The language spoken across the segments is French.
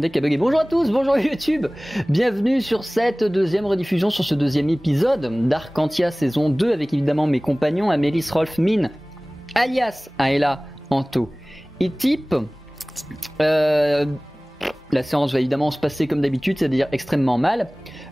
deck a bugué. Bonjour à tous, bonjour YouTube Bienvenue sur cette deuxième rediffusion, sur ce deuxième épisode d'Arcantia saison 2 avec évidemment mes compagnons Amélis, Rolf, Min, alias Aela, Anto et Tip. Euh, la séance va évidemment se passer comme d'habitude, c'est-à-dire extrêmement mal.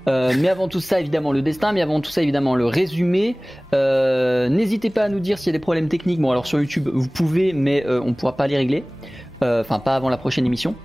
Euh, mais avant tout ça, évidemment, le destin, mais avant tout ça, évidemment, le résumé. Euh, N'hésitez pas à nous dire s'il y a des problèmes techniques. Bon, alors sur YouTube, vous pouvez, mais euh, on ne pourra pas les régler. Enfin, pas avant la prochaine émission.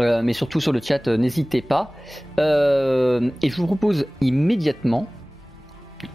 Euh, mais surtout sur le chat, euh, n'hésitez pas. Euh, et je vous propose immédiatement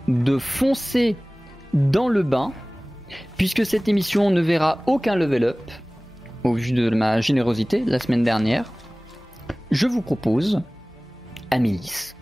de foncer dans le bain, puisque cette émission ne verra aucun level up, au vu de ma générosité la semaine dernière. Je vous propose, Amélis,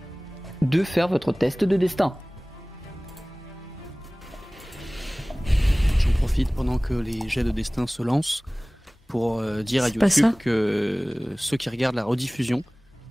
de faire votre test de destin. J'en profite pendant que les jets de destin se lancent pour euh, dire à YouTube que euh, ceux qui regardent la rediffusion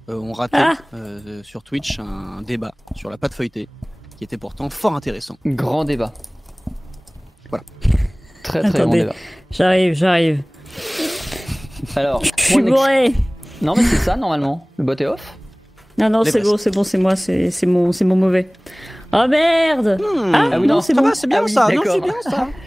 euh, ont raté Ah. euh, sur Twitch un débat sur la pâte feuilletée qui était pourtant fort intéressant. Grand débat. Voilà. Très très grand débat. J'arrive, j'arrive. Alors, Je suis bourré. non mais c'est ça normalement. Le bot est off. Non, non, c'est bon, c'est bon, c'est moi, c'est c'est mon, c'est mon mauvais. Oh merde Ah, Ah oui, non, non, c'est bon. c'est bien Ah oui, ça, non, d'accord. c'est bien ça.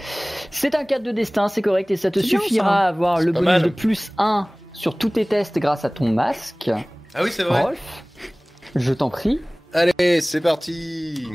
C'est un cadre de destin, c'est correct, et ça te bien, suffira ça. à avoir le bonus mal. de plus 1 sur tous tes tests grâce à ton masque. Ah oui, c'est vrai. Rolf, je t'en prie. Allez, c'est parti.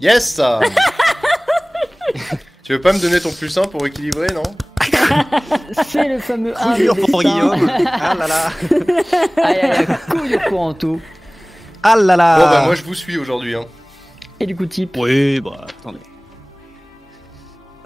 Yes Tu veux pas me donner ton plus 1 pour équilibrer, non? C'est le fameux 1 Coup dur pour Guillaume. Ah là là. Aïe aïe couille au Coranto. Ah là là. Bon bah moi je vous suis aujourd'hui. Hein. Et du coup, type. Oui, bah attendez.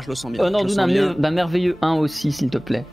Je le sens bien. Oh d'un merveilleux 1 aussi, s'il te plaît.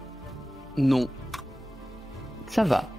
Non. Ça va.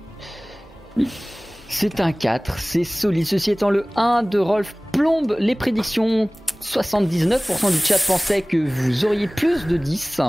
C'est un 4, c'est solide. Ceci étant, le 1 de Rolf plombe les prédictions. 79% du chat pensait que vous auriez plus de 10.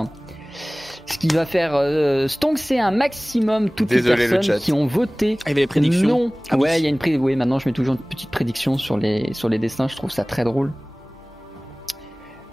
Ce qui va faire euh, stoncer un maximum toutes Désolé, les le personnes qui ont voté Ah, il y avait les prédictions. non. Ah oui. ouais, il y a une pré... ouais, maintenant je mets toujours une petite prédiction sur les sur les destins, je trouve ça très drôle.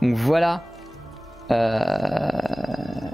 Donc voilà. Euh...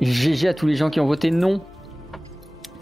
GG à tous les gens qui ont voté non.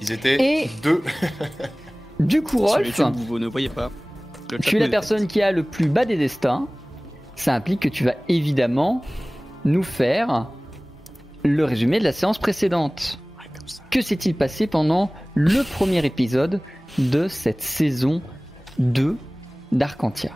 Ils étaient Et- deux. Du coup, Rolf, vous, vous ne voyez pas. Le chat tu es la personne qui a le plus bas des destins. Ça implique que tu vas évidemment nous faire le résumé de la séance précédente. Que s'est-il passé pendant le premier épisode de cette saison 2 d'Arcantia?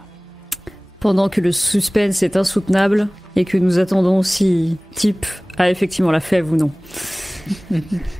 Pendant que le suspense est insoutenable et que nous attendons si Type a effectivement la fève ou non.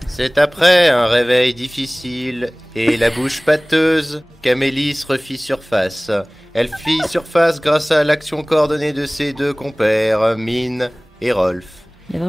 C'est après un réveil difficile et la bouche pâteuse qu'Amélis refit surface. Elle fit surface grâce à l'action coordonnée de ses deux compères, Mine et Rolf.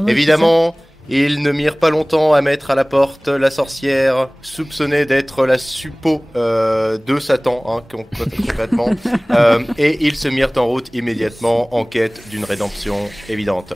Évidemment, ils ne mirent pas longtemps à mettre à la porte la sorcière, soupçonnée d'être la suppo euh, de Satan, hein, con- concrètement, Euh, et ils se mirent en route immédiatement en quête d'une rédemption évidente.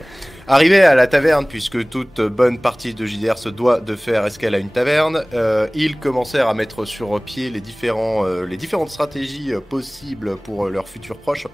Arrivés à la taverne, puisque toute bonne partie de JDR se doit de faire escale à une taverne, euh, ils commencèrent à mettre sur pied les, les différentes stratégies possibles pour leurs futurs proches.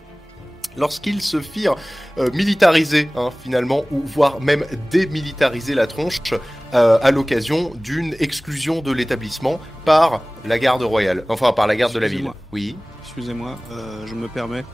Lorsqu'ils se firent euh, militariser hein, finalement, ou voire même démilitariser la tronche euh, à l'occasion d'une exclusion de l'établissement par la garde royale, enfin par la garde de la ville. Excusez-moi. Oui. Excusez-moi, euh, je me permets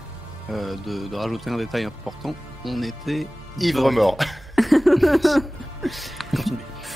euh, de, de rajouter un détail important. On était Ivre mort.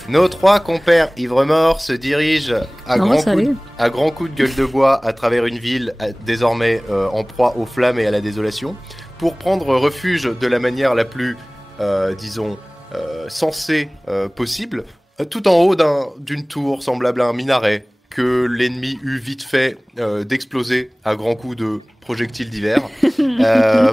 Nos trois compères ivres morts se dirigent à Non, grands coups de à grands coups de gueule de bois à travers une ville euh, désormais euh, en proie aux flammes et à la désolation, pour prendre refuge de la manière la plus, euh, disons, euh, sensée possible, tout en haut d'un- d'une tour semblable à un minaret que l'ennemi eut vite fait d'exploser à grands coups de projectiles divers, euh,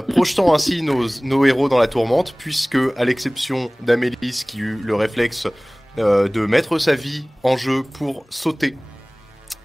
projetant ainsi nos, nos héros dans la tourmente, puisque, à l'exception d'Amélis qui eut le réflexe euh, de mettre sa vie en jeu pour sauter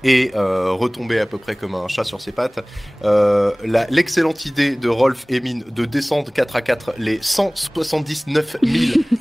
et euh, retomber à peu près comme un chat sur ses pattes. Euh, L'excellente idée de Rolf et Mine de descendre 4 à 4 les 179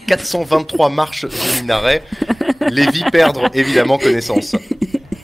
423 marches du minaret les vit perdre évidemment connaissance.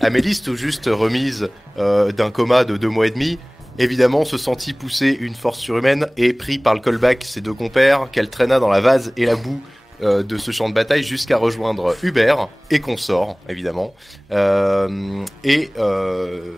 Amélis, tout juste remise euh, d'un coma de deux mois et demi, évidemment se sentit pousser une force surhumaine et pris par le callback ses deux compères qu'elle traîna dans la vase et la boue euh, de ce champ de bataille jusqu'à rejoindre Hubert et consort, évidemment. Euh, et euh,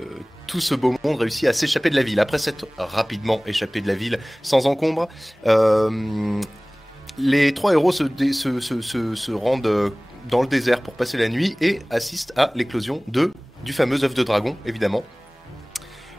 tout ce beau monde réussit à s'échapper de la ville. Après s'être rapidement échappé de la ville sans encombre, les trois héros se, rendent dans le désert pour passer la nuit et assistent à l'éclosion de du fameux œuf de dragon, évidemment.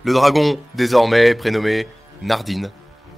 Le dragon, désormais prénommé Nardine,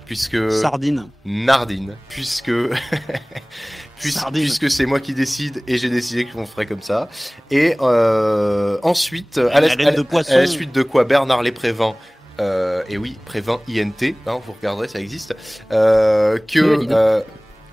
puisque... Sardine. Nardine, puisque Puis- Sardine. puisque c'est moi qui décide et j'ai décidé qu'on ferait comme ça. Et euh, ensuite, à la, La laine à- de poisson. à la suite de quoi Bernard les prévint. Euh, et oui, prévint INT, hein, vous regarderez, ça existe. euh, que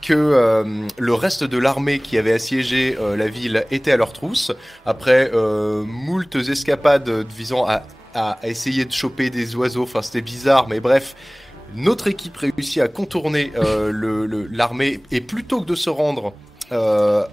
que euh, le reste de l'armée qui avait assiégé euh, la ville était à leur trousse après euh, moultes escapades visant à, à essayer de choper des oiseaux. Enfin, c'était bizarre, mais bref, notre équipe réussit à contourner euh, l'armée et plutôt que de se rendre, euh,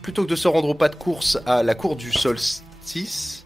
plutôt que de se rendre au pas de course à la cour du solstice.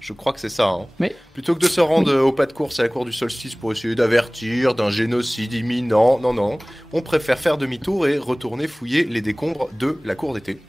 Je crois que c'est ça. Hein. Oui. Plutôt que de se rendre euh, au pas de course à la cour du solstice pour essayer d'avertir d'un génocide imminent, non, non, on préfère faire demi-tour et retourner fouiller les décombres de la cour d'été.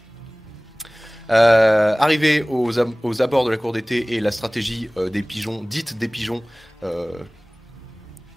Euh, arrivé aux, abords de la cour d'été et la stratégie euh, des pigeons, dite des pigeons, euh,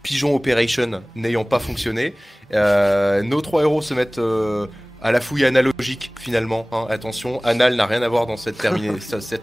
Pigeon Operation n'ayant pas fonctionné, euh, nos trois héros se mettent à la fouille analogique finalement. hein. Attention, anal n'a rien à voir dans cette,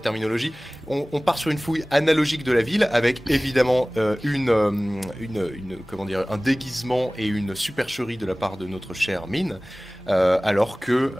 terminologie. On, on part sur une fouille analogique de la ville avec évidemment euh, une, euh, une, une- comment dire, un déguisement et une supercherie de la part de notre chère Mine, euh, alors que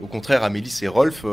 au contraire Amélis et Rolf,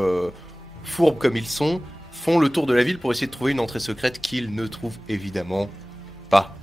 fourbes comme ils sont, font le tour de la ville pour essayer de trouver une entrée secrète qu'ils ne trouvent évidemment pas.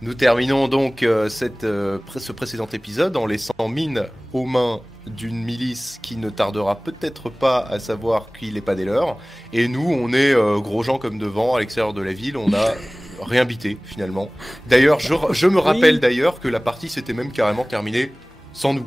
Nous terminons donc cette, ce précédent épisode en laissant Mine aux mains d'une milice qui ne tardera peut-être pas à savoir qu'il n'est pas des leurs. Et nous, on est euh, gros gens comme devant, à l'extérieur de la ville, on a rien bité finalement. D'ailleurs, je, je me rappelle d'ailleurs que la partie s'était même carrément terminée sans nous.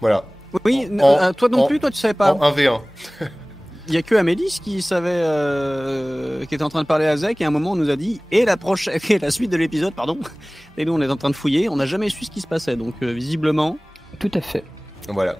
Voilà, Oui, En- euh, toi non en- plus, toi tu savais pas. en 1v1. Il y a que Amélis qui savait, euh, qui était en train de parler à Zek et à un moment on nous a dit et la prochaine, et la suite de l'épisode, pardon. Et nous on est en train de fouiller, on n'a jamais su ce qui se passait, donc euh, visiblement. Tout à fait. Voilà.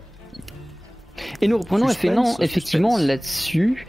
Et nous reprenons Suspense, effectivement, là-dessus.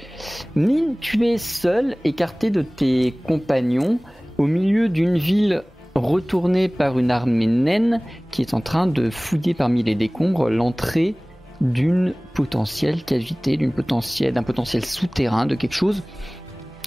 Mine, tu es seul, écarté de tes compagnons, au milieu d'une ville retournée par une armée naine qui est en train de fouiller parmi les décombres l'entrée d'une potentielle cavité, d'un potentiel souterrain, de quelque chose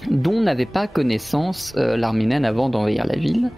dont n'avait pas connaissance euh, l'armée naine avant d'envahir la ville.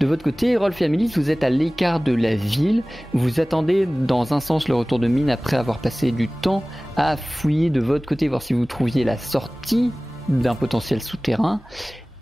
De votre côté, Rolf et Amélis, vous êtes à l'écart de la ville. Vous attendez dans un sens le retour de mine après avoir passé du temps à fouiller de votre côté, voir si vous trouviez la sortie d'un potentiel souterrain.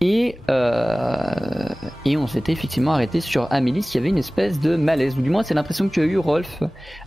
Et, euh, et on s'était effectivement arrêté sur Amélis, y avait une espèce de malaise, ou du moins c'est l'impression que tu as eu, Rolf.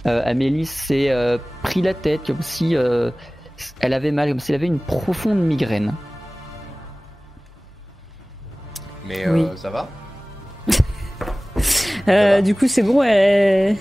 Euh, Amélis s'est euh, pris la tête, comme si euh, elle avait mal, comme si elle avait une profonde migraine. Mais euh, Oui. ça va Euh, va. du coup, c'est bon, elle,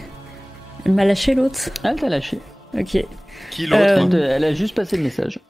elle m'a lâché l'autre. Ah, elle t'a lâché. Ok. Qui l'autre Euh, Elle a juste passé le message.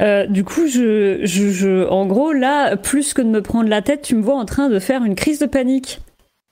Euh, du coup, je, je, je, en gros, là, plus que de me prendre la tête, tu me vois en train de faire une crise de panique.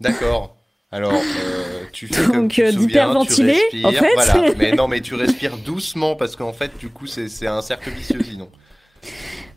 D'accord. Alors, euh, tu fais Donc, euh, d'hyperventiler, en fait. Voilà. Mais non, mais tu respires doucement parce qu'en fait, du coup, c'est c'est un cercle vicieux sinon.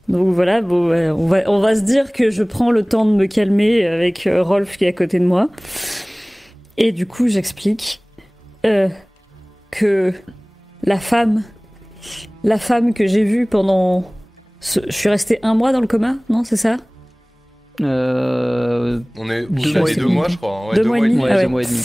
Donc voilà, bon, on, va, on va se dire que je prends le temps de me calmer avec euh, Rolf qui est à côté de moi. Et du coup, j'explique euh, que la femme, la femme que j'ai vue pendant... ce- Je suis restée un mois dans le coma, non, c'est ça? Euh, On est Deux mois deux je crois. hein. Ouais, Deux mois et demi. ouais, Ah ouais. deux mois et demi.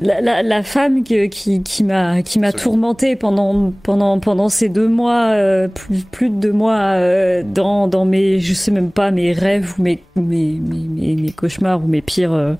La, la, la femme qui, qui m'a qui m'a tourmentée pendant pendant pendant ces deux mois euh, plus plus de deux mois euh, dans dans mes je sais même pas mes rêves ou mes mes mes, mes, mes cauchemars ou mes pires euh,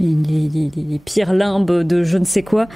mes- les, les, les- les pires limbes de je ne sais quoi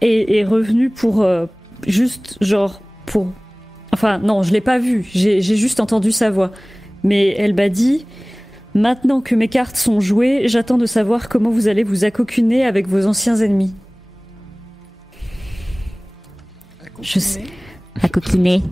est, est revenue pour juste genre pour enfin non je l'ai pas vue. J'ai juste entendu sa voix. Mais elle m'a dit Maintenant que mes cartes sont jouées, j'attends de savoir comment vous allez vous accoquiner avec vos anciens ennemis. Je sais. Accoquiner.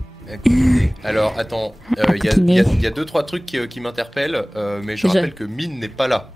Alors, attends, euh, il y, a- y y deux, trois trucs qui, qui m'interpellent, euh, mais je rappelle que Mine n'est pas là.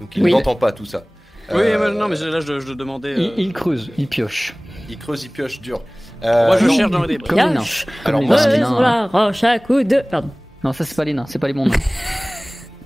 Donc il Oui. n'entend pas tout ça. Oui, Euh, mais non, mais là, je, je demandais. Il, euh, il creuse, il pioche. Il creuse, il pioche dur. Euh, Moi, je non, cherche dans les débris. Alors, moi, la roche à coup de. Pardon. Non, ça c'est pas les nains, c'est pas les bons nains.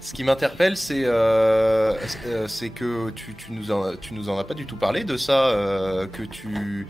Ce qui m'interpelle, c'est euh, euh, que tu, tu, nous en, tu nous en as pas du tout parlé de ça, euh, que tu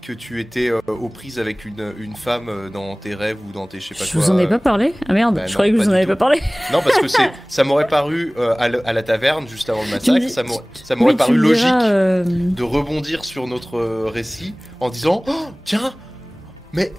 que tu étais euh, aux prises avec une, une femme dans tes rêves ou dans tes je sais pas Je quoi. vous en ai pas parlé Ah merde, Bah je non, croyais que vous en tout. pas parlé. Non, parce que ça m'aurait paru à, le- à la taverne juste avant le massacre, dis- ça m'aurait Oui, paru logique diras, de rebondir sur notre récit en disant oh, tiens mais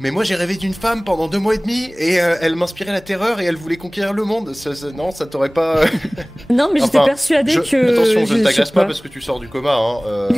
mais moi j'ai rêvé d'une femme pendant deux mois et demi et euh, elle m'inspirait la terreur et elle voulait conquérir le monde. Ça- ça- non, ça t'aurait pas. Non, mais j'étais Enfin, persuadée Je- que. Attention, je ne t'agace pas parce que tu sors du coma. Hein. Euh,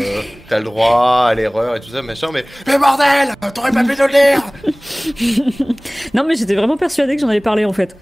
T'as le droit à l'erreur et tout ça, machin. Mais mais bordel, t'aurais pas pu nous le dire. Non, mais j'étais vraiment persuadée que j'en avais parlé en fait.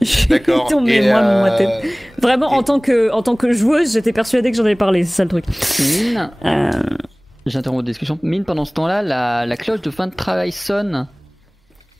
D'accord. Tombé, Et, moi, dans ma euh, tête. Vraiment, en tant que en tant que joueuse, j'étais persuadée que j'en avais parlé. C'est ça le truc. Euh, j'interromps votre discussion. Mine, pendant ce temps-là, la, la cloche de fin de travail sonne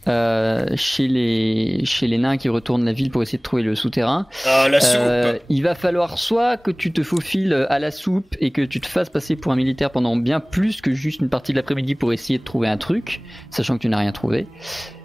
euh, chez, les, chez les nains qui retournent la ville pour essayer de trouver le souterrain. Ah, la soupe. Euh, il va falloir soit que tu te faufiles à la soupe et que tu te fasses passer pour un militaire pendant bien plus que juste une partie de l'après-midi pour essayer de trouver un truc, sachant que tu n'as rien trouvé.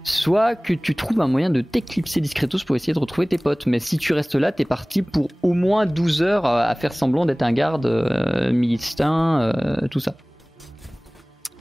Soit que tu trouves un moyen de t'éclipser discretos pour essayer de retrouver tes potes. Mais si tu restes là, t'es parti pour au moins 12 heures à faire semblant d'être un garde euh, militant, euh, tout ça.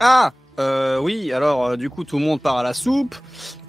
Ah euh, oui, alors euh, du coup tout le monde part à la soupe.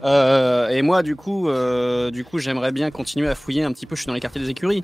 Euh, et moi du coup euh, du coup j'aimerais bien continuer à fouiller un petit peu. Je suis dans les quartiers des écuries.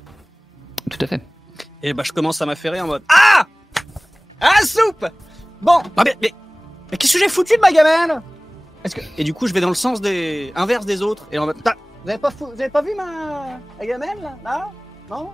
Tout à fait. et bah je commence à m'affairer en mode ah! Ah soupe! Bon bah, mais, mais, mais qu'est-ce que j'ai foutu de ma gamelle? Est-ce que et du coup je vais dans le sens des inverse des autres et en mode Putain, vous avez pas fou- vous avez pas vu ma, ma gamelle là, là non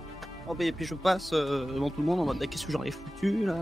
Oh, bah, et puis je passe euh, devant tout le monde en mode qu'est-ce que j'en ai foutu là?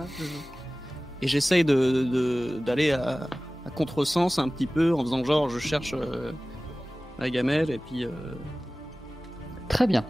Et j'essaye de, d'aller à, contresens un petit peu en faisant genre je cherche euh, la gamelle et puis euh, Très bien.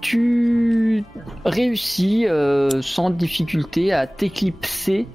Tu réussis euh, sans difficulté à t'éclipser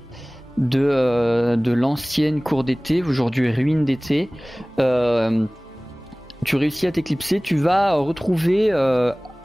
de, de l'ancienne cour d'été, aujourd'hui ruine d'été. Tu réussis à t'éclipser, tu vas retrouver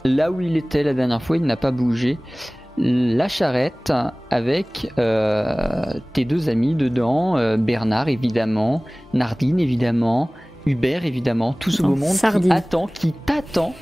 là où il était la dernière fois, il n'a pas bougé, la charrette avec euh, tes deux amis dedans, euh, Bernard évidemment, Nardine évidemment, Hubert évidemment, tout ce beau monde qui attend, qui t'attend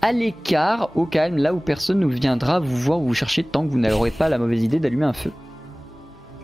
à l'écart, au calme, là où personne ne viendra vous voir ou vous chercher tant que vous n'aurez pas la mauvaise idée d'allumer un feu.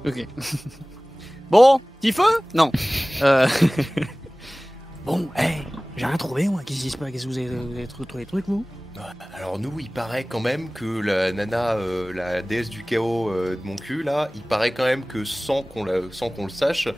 ok. Bon petit feu? Non. Euh, bon hey, j'ai rien trouvé moi. Qu'est-ce qui se passe? Qu'est-ce que vous avez, vous avez trouvé des trucs vous? Alors nous, il paraît quand même que la nana, euh, la déesse du chaos euh, de mon cul, là, il paraît quand même que sans qu'on la- sans qu'on le sache,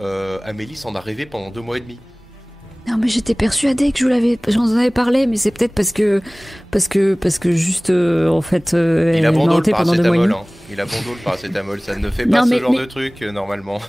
euh, Amélie s'en a rêvé pendant deux mois et demi. Non mais j'étais persuadée que je vous l'avais, j'en avais parlé, mais c'est peut-être parce que, parce que, parce que juste, en fait, Il elle a m'a bandeau le hanté pendant deux mois et paracétamol. Hein. Il a bandeau le paracétamol. Ça ne fait pas Non, ce genre mais- de truc normalement.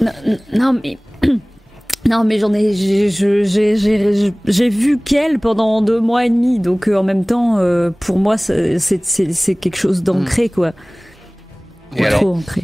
Non, mais, non mais j'en ai, j'ai, je- j'ai, j'ai, j'ai vu qu'elle pendant deux mois et demi, donc euh, en même temps, euh, pour moi, c'est, c'est, c'est- c'est quelque chose d'ancré quoi, Et alors, trop ancré.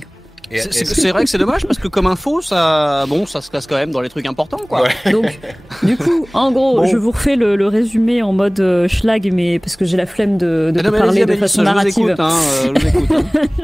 C'est- vrai que c'est dommage parce que comme info, ça, bon, ça se casse quand même dans les trucs importants, quoi. Ouais. Donc, du coup, en gros, Bon. je vous refais le, le résumé en mode euh, schlag, mais parce que j'ai la flemme de, de Ah non, parler de façon je vous narrative. écoute, hein, euh, je vous écoute, hein.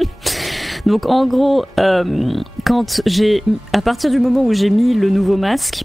Donc en gros, euh, quand j'ai, à partir du moment où j'ai mis le nouveau masque,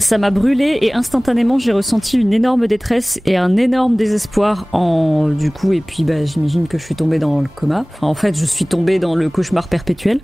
ça m'a brûlé et instantanément j'ai ressenti une énorme détresse et un énorme désespoir en du coup et puis bah, j'imagine que je suis tombée dans le coma. Enfin, en fait, je suis tombée dans le cauchemar perpétuel,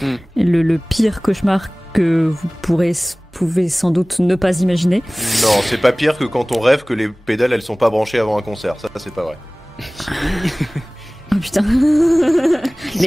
Hmm. le, le pire cauchemar que vous pourrez pouvez sans doute ne pas imaginer. Non, c'est pas pire que quand on rêve que les pédales elles sont pas branchées avant un concert. Ça, c'est pas vrai. Oh putain.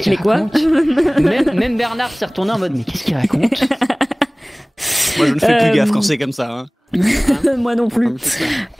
Mais, quoi même, même Bernard s'est retourné en mode mais qu'est-ce qu'il raconte Moi, je ne fais Euh, plus gaffe quand c'est comme ça. Hein. Moi non plus.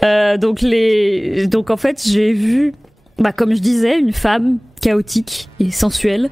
Euh, donc les, donc en fait j'ai vu, bah comme je disais, une femme chaotique et sensuelle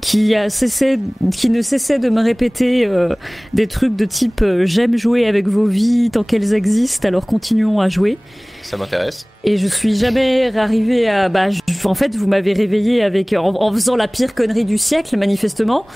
qui a cessé, qui ne cessait de me répéter euh, des trucs de type euh, j'aime jouer avec vos vies tant qu'elles existent, alors continuons à jouer. Ça m'intéresse. Et je suis jamais arrivée à, bah, je- en fait, vous m'avez réveillée avec, en, en faisant la pire connerie du siècle, manifestement,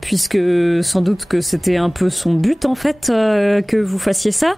puisque sans doute que c'était un peu son but, en fait, euh, que vous fassiez ça.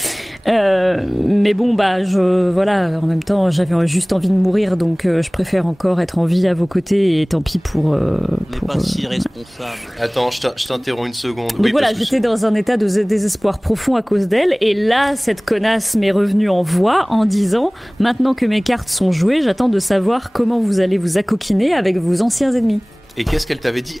Euh, mais bon, bah, je, voilà, en même temps, j'avais juste envie de mourir, donc euh, je préfère encore être en vie à vos côtés, et tant pis pour, euh, On n'est pour, pas euh, si responsable. Attends, je t'in- je t'interromps une seconde. donc Oui, voilà, j'étais dans un état de désespoir profond à cause d'elle. Et là, cette connasse m'est revenue en voix en disant Maintenant que mes cartes sont jouées, j'attends de savoir comment vous allez vous accoquiner avec vos anciens ennemis. Et qu'est-ce qu'elle t'avait dit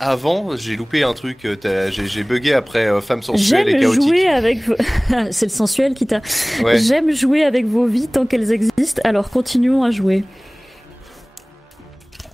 avant J'ai loupé un truc. euh, J'ai bugué après euh, femme sensuelle et J'aime chaotique. jouer avec. vos- C'est le sensuel qui t'a. Ouais. J'aime jouer avec vos vies tant qu'elles existent, alors continuons à jouer.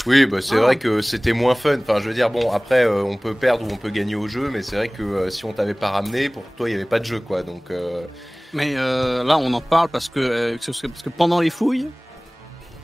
Oui, bah, c'est Ah. vrai que c'était moins fun. Enfin, je veux dire, bon, après, euh, on peut perdre ou on peut gagner au jeu, mais c'est vrai que euh, si on t'avait pas ramené, pour toi, il y avait pas de jeu, quoi. Donc, euh, Mais euh, là, on en parle parce que, euh, parce que, pendant les fouilles,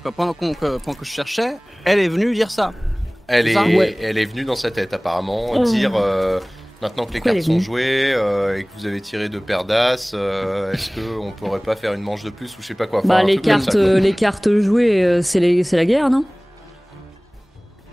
quoi, pendant, pendant que je cherchais, elle est venue dire ça. Elle, est, ouais. elle est venue dans sa tête, apparemment, Oh. dire euh, maintenant que les Pourquoi cartes sont jouées euh, et que vous avez tiré deux paires d'as, euh, est-ce qu'on pourrait pas faire une manche de plus ou je sais pas quoi Enfin, bah, les cartes, ça, quoi. les cartes jouées, euh, c'est les- c'est la guerre, non?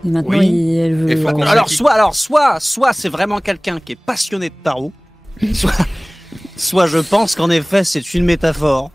Et maintenant, Oui. il- elle veut. Et Alors soit, alors soit, soit c'est vraiment quelqu'un qui est passionné de tarot, soit, soit je pense qu'en effet c'est une métaphore.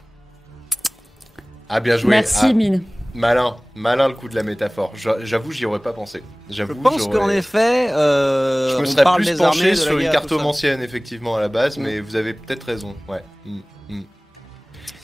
Ah, bien joué. Merci, Ah, Mine. Malin, malin le coup de la métaphore. J'a- J'avoue, j'y aurais pas pensé. Je J'avoue, pense qu'en effet, euh, Je me on serais parle plus penché sur une guerre, ça. cartomancienne, effectivement, à la base, Mm. mais vous avez peut-être raison. Ouais. Mm, mm.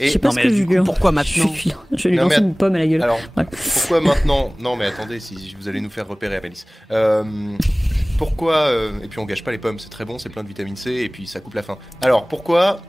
Je Et sais pas Non, ce mais que du je coup, lui pourquoi Je maintenant vais lui- je vais lui mais- une pomme à la gueule. alors, Ouais. pourquoi maintenant Non, mais attendez, si vous allez nous faire repérer, Amélis. Euh, pourquoi euh, Et puis on gâche pas les pommes, c'est très bon, c'est plein de vitamine C, et puis ça coupe la faim. Alors, pourquoi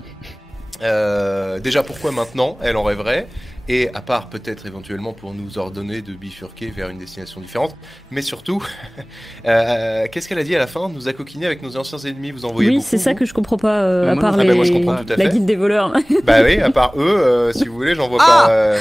euh, Déjà, pourquoi maintenant Elle en rêverait? Et à part peut-être éventuellement pour nous ordonner de bifurquer vers une destination différente, mais surtout, euh, qu'est-ce qu'elle a dit à la fin? Nous a coquiné avec nos anciens ennemis, vous en voyez Oui, c'est ça que je comprends pas, euh, Ouais, à part. Ah bah, moi, je comprends tout à la fait. guilde des voleurs. Bah oui, à part eux, euh, si vous voulez, j'en vois Ah pas. euh,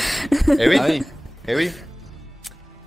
Eh oui, Ah oui. eh oui.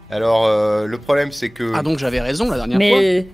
Alors, euh, le problème, c'est que. Ah donc j'avais raison la dernière fois. Mais...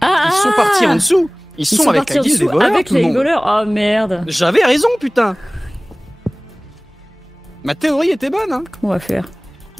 Ah, Ils sont ah partis en dessous. Ils, Ils sont, sont avec partis la en guilde des dessous voleurs. avec les voleurs. Oh merde. J'avais raison, putain. Ma théorie était bonne, hein. Qu'on va faire?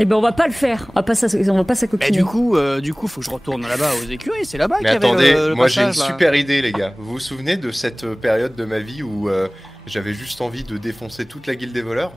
Eh ben on va pas le faire. On va pas s'ass- on va pas s'acoquiner. du coup, euh, du coup, faut que je retourne là-bas aux écuries. C'est là-bas qu'il Mais y avait attendez, le, le moi j'ai une là. super idée, les gars. Vous vous souvenez de cette euh, période de ma vie où euh, j'avais juste envie de défoncer toute la guilde des voleurs?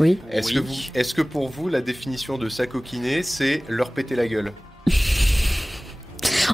Oui. Est-ce Oui. que, vous, est-ce que pour vous, la définition de s'acoquiner, c'est leur péter la gueule?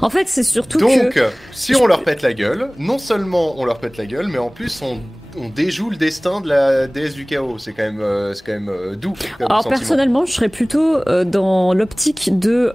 En fait, c'est surtout Donc, que si on leur pète la gueule, non seulement on leur pète la gueule, mais en plus on, on déjoue le destin de la déesse du chaos. C'est quand même, euh, c'est quand même euh, doux. Comme Alors sentiment. personnellement, je serais plutôt euh, dans l'optique de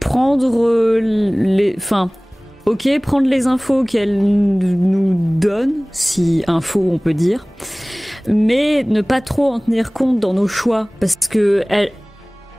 prendre les, enfin, ok, prendre les infos qu'elle nous donne, si info on peut dire, mais ne pas trop en tenir compte dans nos choix, parce que elle,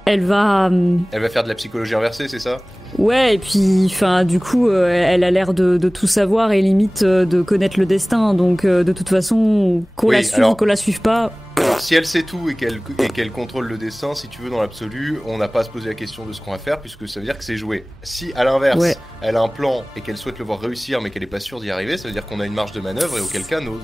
elle va, Elle va faire de la psychologie inversée, c'est ça? Ouais, et puis, enfin, du coup, euh, elle a l'air de, de tout savoir et limite euh, de connaître le destin, donc euh, de toute façon, qu'on Oui, la suive alors- ou qu'on la suive pas, Alors, si elle sait tout et qu'elle contrôle le destin, si tu veux, dans l'absolu, on n'a pas à se poser la question de ce qu'on va faire, puisque ça veut dire que c'est joué. Si, à l'inverse, Ouais. elle a un plan et qu'elle souhaite le voir réussir, mais qu'elle n'est pas sûre d'y arriver, ça veut dire qu'on a une marge de manœuvre et auquel cas nos,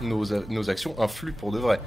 nos, nos actions influent pour de vrai.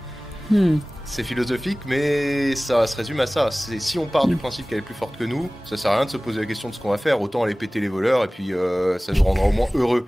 Hmm. C'est philosophique, mais ça se résume à ça. C'est si on part du principe qu'elle est plus forte que nous, ça sert à rien de se poser la question de ce qu'on va faire. Autant aller péter les voleurs et puis euh, ça nous rendra au moins heureux.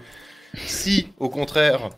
Si, au contraire,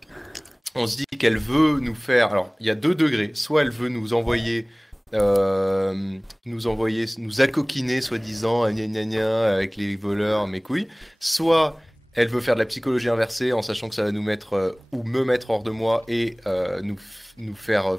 on se dit qu'elle veut nous faire, alors il y a deux degrés. Soit elle veut nous envoyer, euh, nous envoyer, nous accoquiner, soi-disant, gna gna gna, avec les voleurs, mes couilles. Soit elle veut faire de la psychologie inversée en sachant que ça va nous mettre euh, ou me mettre hors de moi et euh, nous, nous faire,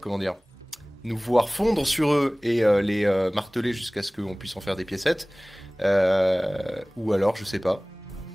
comment dire, nous voir fondre sur eux et euh, les euh, marteler jusqu'à ce qu'on puisse en faire des piécettes. Euh, ou alors, je sais pas.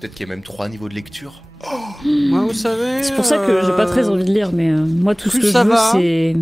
Peut-être qu'il y a même trois niveaux de lecture. Moi, vous savez. C'est pour ça que j'ai pas très euh, envie de lire, mais euh, moi tout ce plus que ça je veux, va, c'est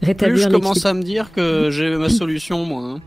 Plus rétablir je commence à me dire que j'ai ma solution, moi. hein.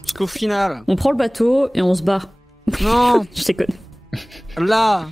Parce qu'au final, On prend le bateau et on se barre. non, Je déconne. là,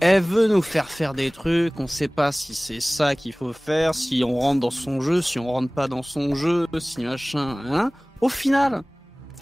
elle veut nous faire faire des trucs, on sait pas si c'est ça qu'il faut faire, si on rentre dans son jeu, si on rentre pas dans son jeu, si machin, hein. Au final,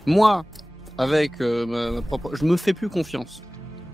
moi, avec euh, ma, ma propre, je me fais plus confiance,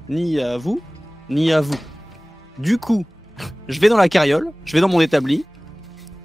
ni à vous, ni à vous. Du coup, je vais dans la carriole, je vais dans mon établi,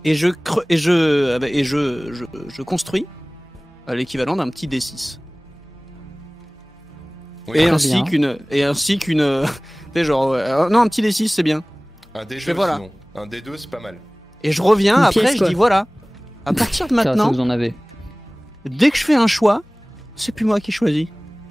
et je cre- et je et je je, je construis euh, l'équivalent d'un petit D6. Oui, Et ainsi qu'une et ainsi qu'une euh, genre ouais, euh, non un petit D6 c'est bien. un D2, Mais voilà. sinon. Un D2, c'est pas mal. Et je reviens Une après pièce, je quoi. dis voilà. À partir de Ça, ça, maintenant, vous en avez. dès que je fais un choix, c'est plus moi qui choisis,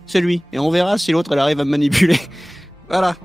c'est lui. Et on verra si l'autre elle arrive à me manipuler. voilà.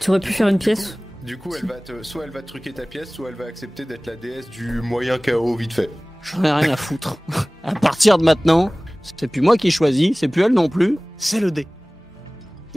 Tu aurais pu faire une pièce. Du coup, elle va te, soit elle va te truquer ta pièce, soit elle va accepter d'être la déesse du moyen chaos vite fait. J'en ai rien à foutre. à partir de maintenant, c'est plus moi qui choisis, c'est plus elle non plus, c'est le dé.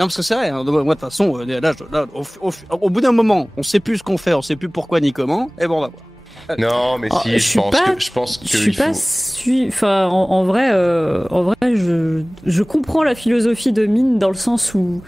Non, parce que c'est vrai, hein, moi de toute façon, euh, là, je- là, au, au- au bout d'un moment, on sait plus ce qu'on fait, on sait plus pourquoi ni comment, et bon, on va voir. Non, mais Oh, si, je je suis pense pas- que je pense Je suis pas faut. su- Enfin, en, en vrai, euh, en vrai, je, je comprends la philosophie de Mine dans le sens où,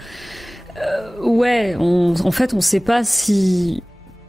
euh, ouais, on, en fait, on sait pas si,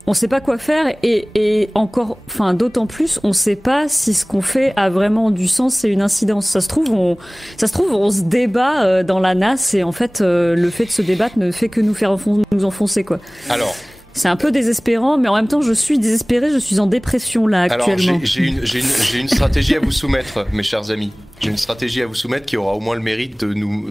on sait pas quoi faire et, et encore, enfin, d'autant plus, on sait pas si ce qu'on fait a vraiment du sens et une incidence. Ça se trouve, on, ça se trouve, on se débat euh, dans la NAS et en fait, euh, le fait de se débattre ne fait que nous faire nous enfoncer, quoi. Alors, C'est un peu désespérant, mais en même temps, je suis désespérée, je suis en dépression là actuellement. j'ai j'ai une, j'ai une, j'ai une stratégie à vous soumettre, mes chers amis. J'ai une stratégie à vous soumettre qui aura au moins le mérite de nous,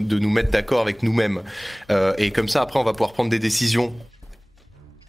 de nous mettre d'accord avec nous-mêmes. Euh, et comme ça, après, on va pouvoir prendre des décisions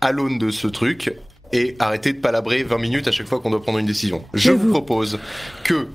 à l'aune de ce truc et arrêter de palabrer 20 minutes à chaque fois qu'on doit prendre une décision. Je vous propose que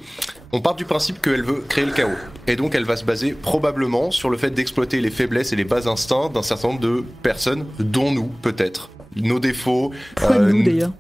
on part du principe qu'elle veut créer le chaos. Et donc elle va se baser probablement sur le fait d'exploiter les faiblesses et les bas instincts d'un certain nombre de personnes, dont nous peut-être. Nos défauts. Euh, nous d'ailleurs?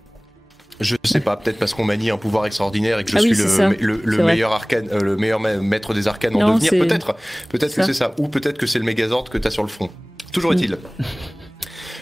Je sais pas, peut-être parce qu'on manie un pouvoir extraordinaire et que je Ah suis ça. le, meilleur arcane, euh, le meilleur ma- maître des arcanes en devenir. Peut-être, peut-être que c'est ça, ou peut-être que c'est le Megazord que t'as sur le front. Toujours Mm. est-il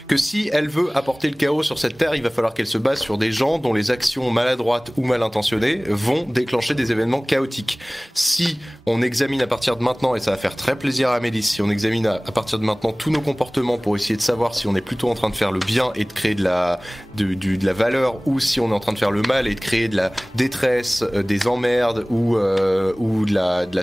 que si elle veut apporter le chaos sur cette terre, il va falloir qu'elle se base sur des gens dont les actions maladroites ou mal intentionnées vont déclencher des événements chaotiques. Si on examine à partir de maintenant, et ça va faire très plaisir à Amélie, si on examine à, partir de maintenant tous nos comportements pour essayer de savoir si on est plutôt en train de faire le bien et de créer de la, de, du- de la valeur, ou si on est en train de faire le mal et de créer de la détresse, euh, des emmerdes ou, euh, ou de, la, de la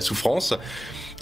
souffrance,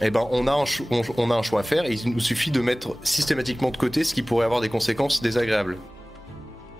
eh ben, on a, un on, on a un choix à faire et il nous suffit de mettre systématiquement de côté ce qui pourrait avoir des conséquences désagréables.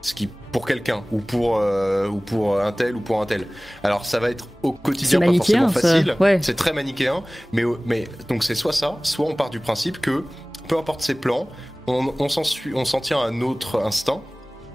Ce qui, pour quelqu'un, ou pour, euh, ou pour un tel, ou pour un tel. Alors, ça va être au quotidien pas forcément facile. Ouais. C'est très manichéen, mais, mais donc c'est soit ça, soit on part du principe que, peu importe ses plans, on, on s'en suit- on s'en tient à notre instinct,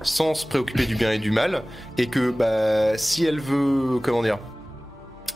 sans se préoccuper du bien et du mal, et que bah, si elle veut, comment dire,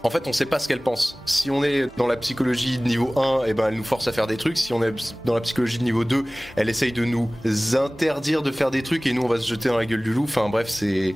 en fait, on sait pas ce qu'elle pense. Si on est dans la psychologie de niveau 1, eh ben, elle nous force à faire des trucs. Si on est dans la psychologie de niveau 2, elle essaye de nous interdire de faire des trucs et nous, on va se jeter dans la gueule du loup. Enfin, bref, c'est.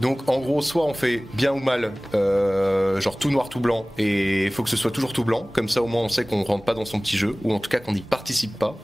Donc, en gros, soit on fait bien ou mal, euh, genre tout noir, tout blanc, et il faut que ce soit toujours tout blanc. Comme ça, au moins, on sait qu'on rentre pas dans son petit jeu, ou en tout cas qu'on n'y participe pas.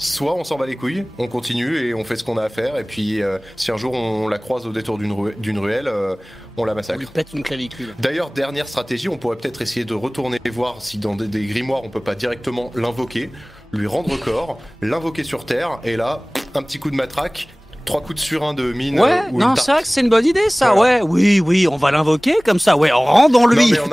Soit on s'en bat les couilles, on continue et on fait ce qu'on a à faire, et puis euh, si un jour on la croise au détour d'une ruelle, euh, on la On massacre. lui pète une clavicule. D'ailleurs, dernière stratégie, on pourrait peut-être essayer de retourner voir si dans des, des grimoires on peut pas directement l'invoquer, lui rendre corps, l'invoquer sur Terre, et là, un petit coup de matraque, trois coups de surin de mine. Ouais, euh, ou non, c'est vrai que c'est une bonne idée, ça. Voilà. Ouais, oui, oui, on va l'invoquer comme ça. Ouais, rendons-lui. Non, mais on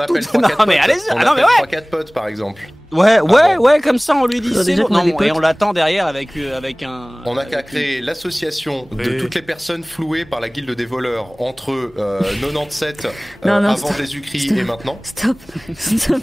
appelle tout- 3 4 Non, mais potes. allez-y. On Ah, non, mais appelle ouais. 3-4 potes, par exemple. Ouais, ouais, bon. ouais, comme ça, on lui dit Ah, c'est bon. a Non, et on l'attend derrière avec, euh, avec un. On n'a qu'à créer l'association de toutes les personnes flouées par la guilde des voleurs entre euh, 97 euh, Non, non, avant stop. Jésus-Christ Stop. et maintenant. Stop. Stop.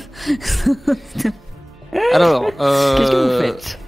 Alors, euh, Qu'est-ce que vous faites?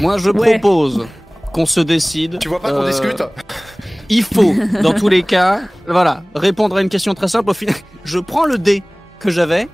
Moi, je Ouais. propose qu'on se décide. Tu vois pas qu'on Euh, discute Il faut, dans tous les cas, voilà, répondre à une question très simple. Au final, je prends le dé que j'avais,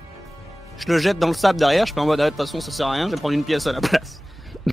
je le jette dans le sable derrière. Je fais en mode, ah, de toute façon, ça sert à rien. Je vais prendre une pièce à la place.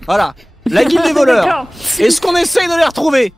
Voilà. La guilde des voleurs. Est-ce qu'on essaye de les retrouver?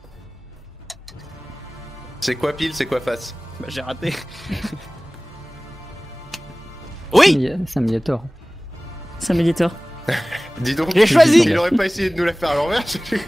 C'est quoi pile, c'est quoi face? Bah, J'ai raté. oui. C'est un médiator. Dis donc, J'ai choisi. Il aurait pas essayé de nous la faire à l'envers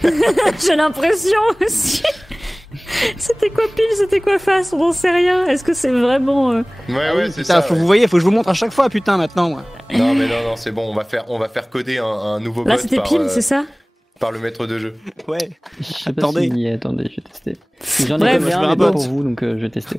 J'ai l'impression aussi. C'était quoi pile, c'était quoi face, on n'en sait rien. Est-ce que c'est vraiment. euh, Ouais, Ah ouais, oui, c'est ça. faut ouais. vous voyez, faut que je vous montre à chaque fois, putain, maintenant. moi. Non, mais non, non, c'est bon, on va faire, on va faire coder un, un nouveau Là c'était pile, euh, c'est ça? par le maître de jeu. Ouais. Attendez. si... Attendez, je vais tester. J'en ai Bref, comme je un pour vous, donc euh, je vais tester.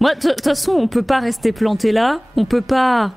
Moi, de toute façon, on peut pas rester planté là. On peut pas.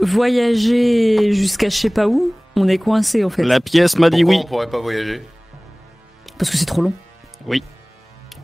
Voyager jusqu'à je sais pas où. On est coincé en fait. La pièce m'a dit Pourquoi oui. on pourrait pas voyager? Parce que c'est trop long.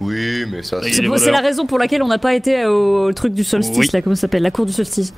Oui, mais ça, Oui. c'est... C'est pour- la raison pour laquelle on n'a pas été au, au truc du solstice, Oui. là, comment ça s'appelle? La cour du solstice.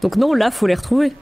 Donc non, là, faut les retrouver.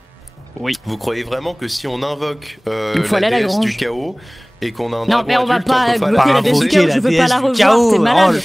Vous croyez vraiment que si on invoque euh, la la déesse du chaos et qu'on a un Non, mais on va pas bloquer la déesse du chaos, je veux pas la revoir, t'es malade.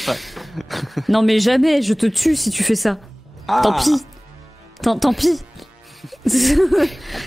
Non, mais jamais, je te tue si tu fais ça. Ah. Tant pis. Tant, tant pis.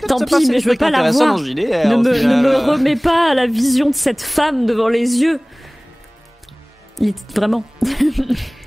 Tant pis, mais je veux pas la voir. dans JDR, Ne me, final. ne me remets pas à la vision de cette femme devant les yeux. Il est vraiment.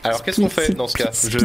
Alors qu'est-ce qu'on fait dans ce cas? Je...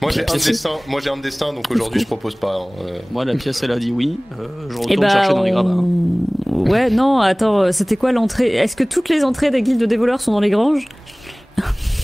Moi j'ai un destin, moi j'ai un destin, donc aujourd'hui je propose pas. hein, euh. Moi, la pièce, elle a dit oui. Euh, je retourne Eh bah, chercher dans les gravats. on- ouais, non, attends, euh, c'était quoi l'entrée? Est-ce que toutes les entrées des guildes des voleurs sont dans les granges?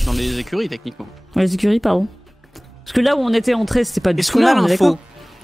Dans les écuries, techniquement. Dans les écuries, pardon. Parce que là où on était entré, c'était pas du Est-ce tout qu'on a l'info?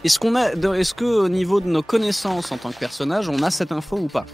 Est-ce qu'on a, est-ce que au niveau de nos connaissances en tant que personnage, on a cette info ou pas?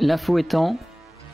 L'info étant,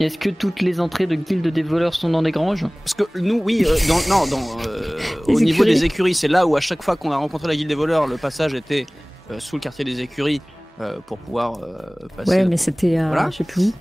est-ce que toutes les entrées de guildes des voleurs sont dans des granges? Parce que nous, oui, euh, dans, non, dans, euh, au niveau écuries. des écuries, c'est là où à chaque fois qu'on a rencontré la guilde des voleurs, le passage était euh, sous le quartier des écuries euh, pour pouvoir euh, passer. Ouais, mais c'était à. Voilà. Je sais plus où.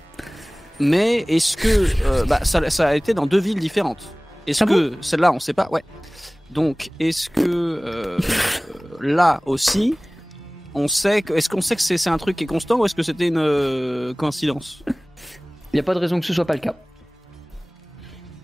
Mais est-ce que euh, bah, ça, ça a été dans deux villes différentes Est-ce Ah que celle-là, on sait pas? Ouais. Donc, est-ce que euh, là aussi, on sait que, est-ce qu'on sait que c'est c'est un truc qui est constant ou est-ce que c'était une euh, coïncidence? Il n'y a pas de raison que ce soit pas le cas.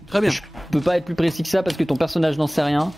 Très bien. Je peux pas être plus précis que ça parce que ton personnage n'en sait rien.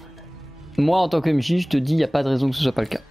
Moi, en tant que MJ, je te dis, il n'y a pas de raison que ce soit pas le cas.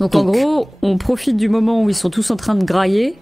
Donc, en gros, on profite du moment où ils sont tous en train de grailler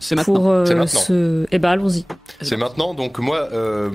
C'est maintenant. pour euh, C'est maintenant. se. Eh ben, allons-y. C'est maintenant, donc moi. Euh,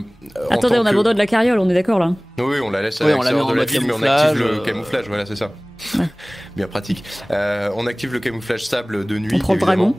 en Attendez, on que- abandonne la carriole, on est d'accord là? Oui, on la laisse Oui, à on la met l'extérieur en de la ville, mais on active le euh, camouflage, voilà, c'est ça. Ouais. Bien pratique. Euh, on active le camouflage sable de nuit. On prend le dragon.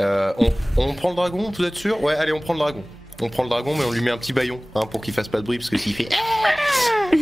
Euh, on, on prend le dragon, vous êtes sûr? Ouais, allez, on prend le dragon. On prend le dragon, mais on lui met un petit baillon hein, pour qu'il fasse pas de bruit, parce que s'il fait.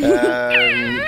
Euh,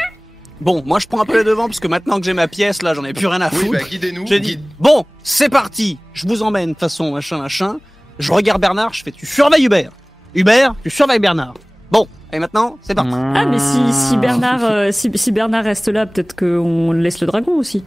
Bon, moi je prends un peu les devants parce que maintenant que j'ai ma pièce là, j'en ai plus rien à oui, foutre. bah guidez-nous. J'ai dit, guide- bon, c'est parti, je vous emmène, de toute façon, machin, machin. Je regarde Bernard, je fais, tu surveilles Hubert. Hubert, tu surveilles Bernard. Bon, et maintenant, c'est parti. Ah, mais si, si, Bernard, euh, si, si Bernard reste là, peut-être qu'on laisse le dragon aussi.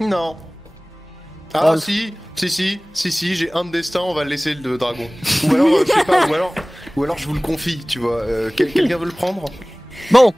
Non. Ah Rolf. si, si, si, si, si, j'ai un de destin, on va le laisser le dragon. Ou alors, euh, je sais pas, ou alors, ou alors je vous le confie, tu vois. Euh, quel- Quelqu'un veut le prendre? Bon,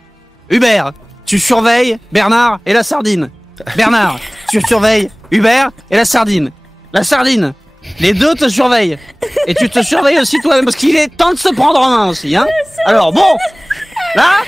Hubert, tu surveilles Bernard et la sardine. Bernard, tu surveilles Hubert et la sardine. La sardine, les deux te surveillent. Et tu te surveilles aussi toi-même parce qu'il est temps de se prendre en main aussi, hein. Alors bon, là,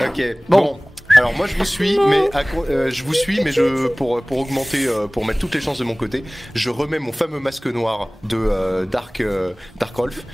Ok. Bon. Bon. Alors moi je vous suis, mais à euh, je vous suis, mais je pour pour augmenter, euh, pour mettre toutes les chances de mon côté, je remets mon fameux masque noir de euh, Dark euh, Dark Rolf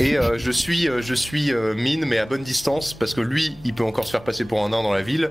et euh, je suis euh, je suis euh, mine, mais à bonne distance parce que lui il peut encore se faire passer pour un nain dans la ville.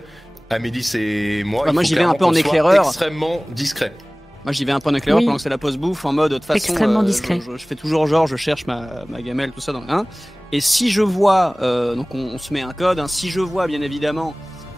Amélis et moi, Bah, moi, j'y vais un peu en éclaireur. extrêmement discret. moi j'y vais un peu en éclaireur Oui. pendant que c'est la pause bouffe en mode de toute façon. Extrêmement euh, discret. Je, je fais toujours genre, je cherche ma, ma gamelle, tout ça dans le 1. Et si je vois, euh, donc on, on se met un code, hein, si je vois bien évidemment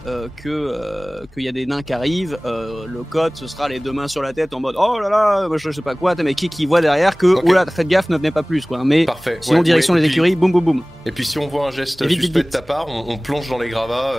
euh, que euh, qu'il y a des nains qui arrivent, euh, le code ce sera les deux mains sur la tête en mode oh là là, moi, je sais pas quoi, mais qui qui voit derrière que Ok. oh là, faites gaffe, ne venez pas plus quoi. Mais Parfait. sinon Ouais, direction ouais, les puis- écuries, boum boum boum. Et puis si on voit un geste vite, vite, suspect de ta part, on, on plonge dans les gravats.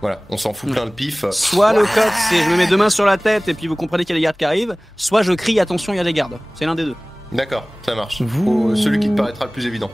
Voilà, on s'en fout plein le pif. Soit le code c'est je me mets deux mains sur la tête et puis vous comprenez qu'il y a des gardes qui arrivent, soit je crie attention il y a des gardes. C'est l'un des deux. D'accord, ça marche. Vous- Faut- celui qui te paraîtra le plus évident.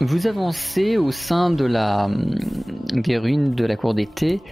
Vous avancez au sein de la, des ruines de la cour d'été,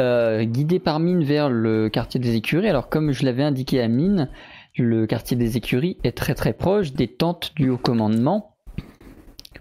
euh, guidé par Mine vers le quartier des écuries. Alors comme je l'avais indiqué à Mine, le quartier des écuries est très très proche des tentes du haut commandement,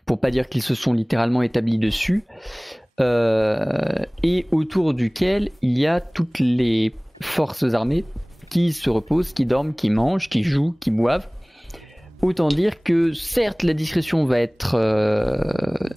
pour pas dire qu'ils se sont littéralement établis dessus, et autour duquel il y a toutes les forces armées qui se reposent, qui dorment, qui mangent, qui jouent, qui boivent. Autant dire que certes la discrétion va être euh,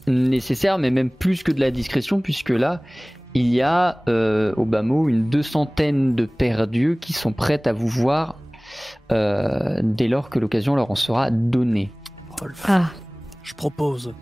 nécessaire, mais même plus que de la discrétion, puisque là, il y a euh, au bas mot une deux centaine de perdus qui sont prêtes à vous voir euh, dès lors que l'occasion leur en sera donnée. Rolf, Ah, je propose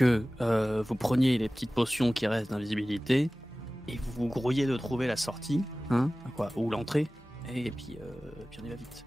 que euh, vous preniez les petites potions qui restent d'invisibilité et vous vous grouillez de trouver la sortie, hein, quoi, ou l'entrée, et puis, euh, puis on y va vite.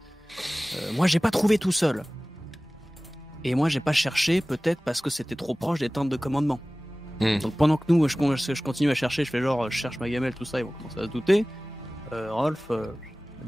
Euh, moi, j'ai pas trouvé tout seul. Et moi, j'ai pas cherché, peut-être parce que c'était trop proche des tentes de commandement. Hmm. Donc pendant que nous, je, je continue à chercher, je fais genre, je cherche ma gamelle, tout ça, ils vont commencer à se douter. Euh, Rolf, euh,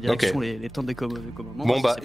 direction les, les tentes des com- des commandements. Bon, bah.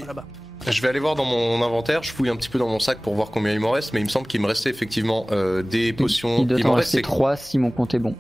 Je vais aller voir dans mon inventaire, je fouille un petit peu dans mon sac pour voir combien il m'en reste, mais il me semble qu'il me restait effectivement euh, des potions. il doit il en m'en rester restait 3 si mon compte est bon.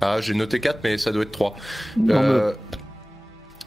Ah, j'ai noté 4, mais ça doit être 3. Non, Euh,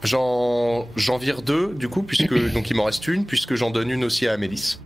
J'en j'en vire deux, du coup, puisque donc il m'en reste une, puisque j'en donne une aussi à Amélis.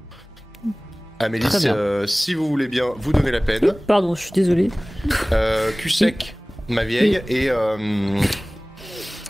Amélis, euh, si vous voulez bien, vous donnez la peine. pardon, je suis désolée. Euh, cul sec, ma vieille, et, euh,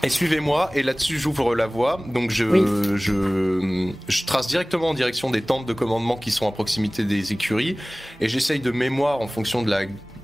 et suivez-moi. Et là-dessus, j'ouvre la voie. Donc, je, Oui. je, je trace directement en direction des tentes de commandement qui sont à proximité des écuries. Et j'essaye de mémoire, en fonction de la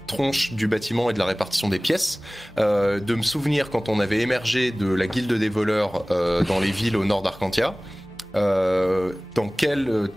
tronche du bâtiment et de la répartition des pièces, euh, de me souvenir quand on avait émergé de la guilde des voleurs euh, dans les villes au nord d'Arcantia, euh, dans quel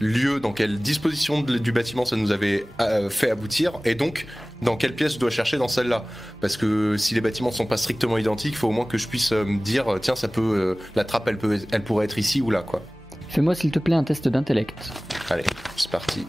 lieu, dans quelle disposition de- du bâtiment ça nous avait fait aboutir, et donc dans quelle pièce je dois chercher dans celle-là. Parce que si les bâtiments sont pas strictement identiques, il faut au moins que je puisse euh, me dire, euh, tiens, ça peut, euh, la trappe, elle, peut, elle pourrait être ici ou là, quoi. Fais-moi s'il te plaît un test d'intellect. Allez, c'est parti.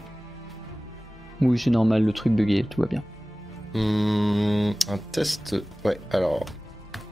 Oui, c'est normal, le truc bugué, tout va bien. Hmm, un test, ouais, alors,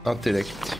intellect.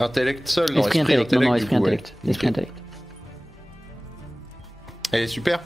Intellect seul, non, esprit intellect, non, non, du esprit coup, ouais. intellect. Esprit intellect. Elle est super,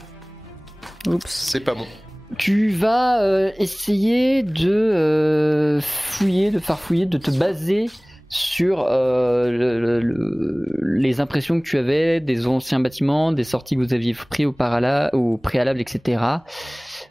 Oups. c'est pas bon. Tu vas euh, essayer de euh, fouiller, de farfouiller, de te baser sur euh, le- le- le- les impressions que tu avais des anciens bâtiments, des sorties que vous aviez pris au, parala- au préalable, etc.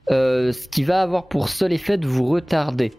Ce qui va avoir pour seul effet de vous retarder.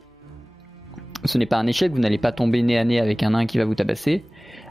Ce n'est pas un échec, vous n'allez pas tomber nez à nez avec un nain qui va vous tabasser,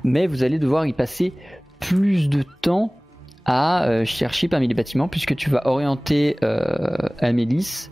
mais vous allez devoir y passer plus de temps à euh, chercher parmi les bâtiments puisque tu vas orienter euh, Amélis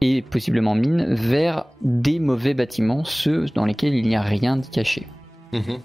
et possiblement Mine vers des mauvais bâtiments, ceux dans lesquels il n'y a rien de caché. Mhm.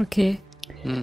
Ok. Hmm.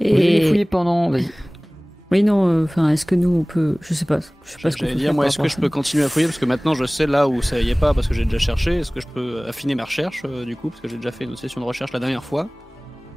Vous allez Et fouiller pendant. Vas-y. oui, non. euh, Enfin, est-ce que nous on peut Je sais pas. Je sais pas ce peut dire, moi, est-ce que je peux continuer à fouiller Parce que maintenant, je sais là où ça y est pas, parce que j'ai déjà cherché. Est-ce que je peux affiner ma recherche, euh, du coup, parce que j'ai déjà fait une session de recherche la dernière fois?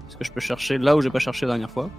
Est-ce que je peux chercher là où j'ai pas cherché la dernière fois?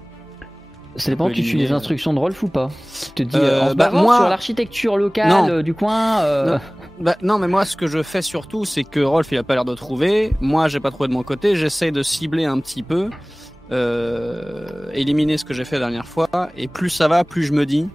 Ça dépend, tu suis les instructions de Rolf ou pas Tu te dis, Euh, en se bah, moi- sur l'architecture locale Non. euh, du coin. euh, Non. Bah, non, mais moi, ce que je fais surtout, c'est que Rolf, il a pas l'air de trouver. Moi, j'ai pas trouvé de mon côté. J'essaye de cibler un petit peu, euh, éliminer ce que j'ai fait la dernière fois. Et plus ça va, plus je me dis.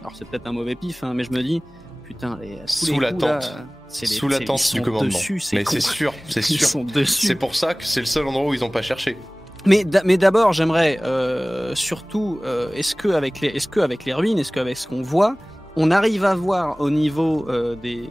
Alors, c'est peut-être un mauvais pif, hein, mais je me dis, putain, les, Sous les la coups, tente. les- Sous la tente ils sont du commandement. Dessus, Mais c'est sûr, c'est sûr. C'est pour ça que c'est le seul endroit où ils ont pas cherché. Mais, d'a- mais d'abord, j'aimerais euh, surtout, euh, est-ce que avec les, est-ce que avec les ruines, est-ce qu'avec ce qu'on voit, on arrive à voir au niveau euh, des,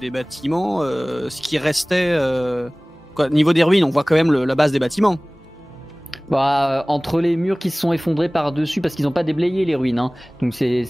des, bâtiments euh, ce qui restait. Au niveau des ruines, on voit quand même la base des bâtiments. Bah, euh, entre les murs qui se sont effondrés par-dessus, parce qu'ils n'ont pas déblayé les ruines. hein. Donc c'est,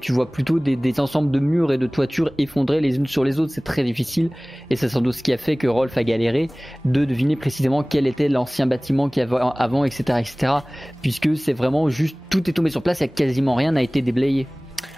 tu vois plutôt des, des ensembles de murs et de toitures effondrés les unes sur les autres. C'est très difficile. Et c'est sans doute ce qui a fait que Rolf a galéré de deviner précisément quel était l'ancien bâtiment qu'il y avait avant, etc., etc. Puisque c'est vraiment juste tout est tombé sur place et quasiment rien n'a été déblayé.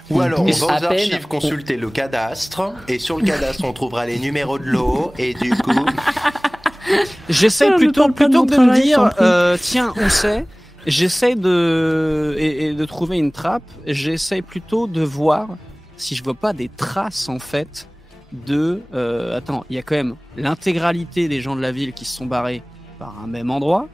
Ou On alors, on va aux archives consulter le cadastre, et sur le cadastre, on trouvera les numéros de l'eau, et du coup, J'essaie je plutôt, plutôt que de me dire, euh, tiens, on sait. J'essaie de et, et de trouver une trappe. J'essaie plutôt de voir si je vois pas des traces en fait de. euh, attends, il y a quand même l'intégralité des gens de la ville qui se sont barrés par un même endroit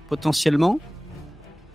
potentiellement,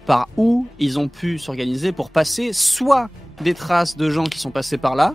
par où ils ont pu s'organiser pour passer soit des traces de gens qui sont passés par là,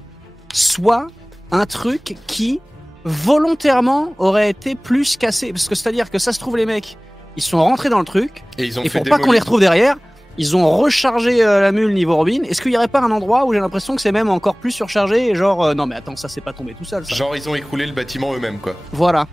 soit un truc qui volontairement aurait été plus cassé. Parce que c'est-à-dire que ça se trouve, les mecs, ils sont rentrés dans le truc, et ils ont et pour pas qu'on les retrouve derrière, ils ont rechargé euh, la mule niveau Robin. Est-ce qu'il y aurait pas un endroit où j'ai l'impression que c'est même encore plus surchargé et genre, euh, non mais attends, ça c'est pas tombé tout seul, ça. Genre, ils ont écroulé le bâtiment eux-mêmes, quoi. Voilà.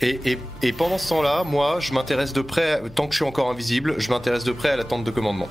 Et, et, et pendant ce temps-là, moi, je m'intéresse de près, tant que je suis encore invisible, je m'intéresse de près à la tente de commandement.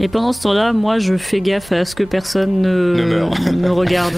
Et pendant ce temps-là, moi, je fais gaffe à ce que personne ne, ne regarde.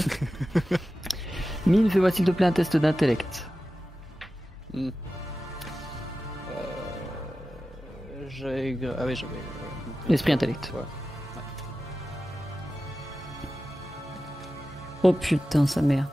Mine, fais-moi s'il te plaît un test d'intellect. J'ai... Ah oui, j'avais... Esprit intellect. Oh putain, sa mère.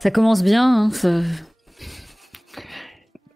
Ça commence bien, hein, ça-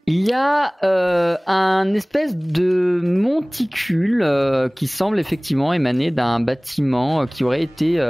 Il y a euh, un espèce de monticule euh, qui semble effectivement émaner d'un bâtiment euh, qui aurait été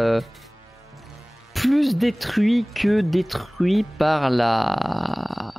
plus détruit que détruit par la,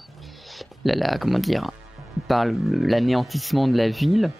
la, la- comment dire, par l'anéantissement de la ville,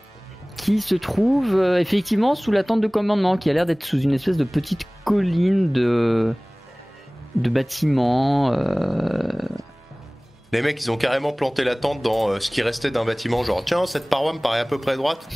qui se trouve effectivement sous la tente de commandement, qui a l'air d'être sous une espèce de petite colline de de bâtiments. Les mecs, ils ont carrément planté la tente dans euh, ce qui restait d'un bâtiment, genre, tiens, cette paroi me paraît à peu près droite.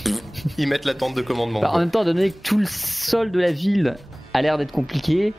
Ils mettent la tente de commandement. Bah, en même temps, donné que tout le sol de la ville a l'air d'être compliqué,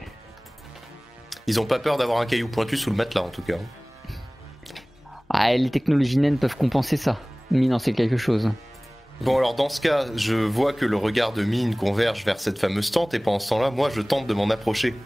Ils ont pas peur d'avoir un caillou pointu sous le matelas, en tout cas. ah, les technologies naines peuvent compenser ça. Mine en sait quelque chose. Bon, alors dans ce cas, je vois que le regard de mine converge vers cette fameuse tente, et pendant ce temps-là, moi, je tente de m'en approcher.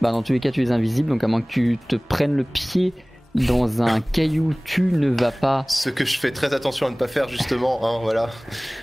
Bah, dans tous les cas, tu es invisible, donc à moins que tu te prennes le pied dans un caillou, tu ne vas pas. Ce que je fais très attention à ne pas faire justement, hein, voilà.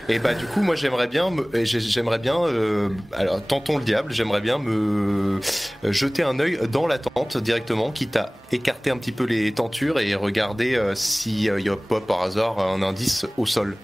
Et bah du coup, moi j'aimerais bien, me- j'aimerais bien, euh, alors tentons le diable, j'aimerais bien me euh, jeter un œil dans la tente directement, quitte à écarter un petit peu les tentures et regarder euh, s'il y a pas par hasard un indice au sol.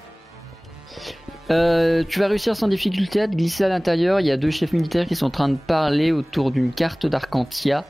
Euh, tu vas réussir sans difficulté à te glisser à l'intérieur. Il y a deux chefs militaires qui sont en train de parler autour d'une carte d'Arcantia.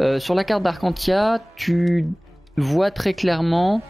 Euh, sur la carte d'Arcantia, tu vois très clairement,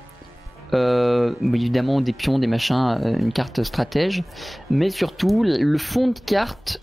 euh, évidemment, des pions, des machins, une carte stratège, mais surtout, le fond de carte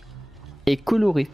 est coloré.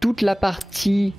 Toute la partie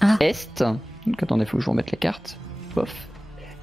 Ah. est, donc attendez, faut que je vous remette la carte. Pof.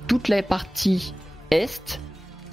Toute la partie est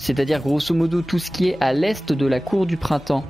c'est-à-dire grosso modo tout ce qui est à l'est de la cour du printemps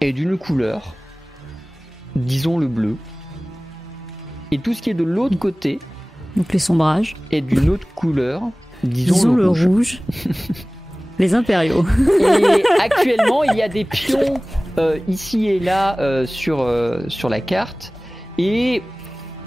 est d'une couleur, disons le bleu, et tout ce qui est de l'autre côté Donc les sombrages. est d'une autre couleur, disons, Disons le le rouge. rouge. les impériaux. Et actuellement, il y a des pions euh, ici et là euh, sur, euh, sur la carte. Et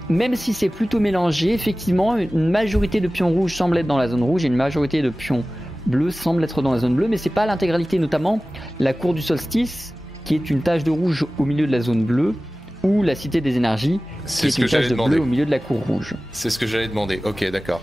même si c'est plutôt mélangé, effectivement, une majorité de pions rouges semble être dans la zone rouge et une majorité de pions bleus semble être dans la zone bleue, mais c'est pas l'intégralité, notamment la cour du solstice, qui est une tache de rouge au milieu de la zone bleue, ou la cité des énergies, qui est une tache de bleu au milieu de la cour rouge. C'est ce que j'allais demander. Ok, d'accord.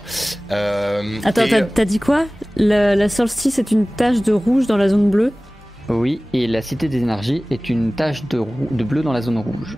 Euh, Attends, et, t'as dit quoi? La, la solstice est une tache de rouge dans la zone bleue? Oui, et la cité des énergies est une tache de, de bleu dans la zone rouge.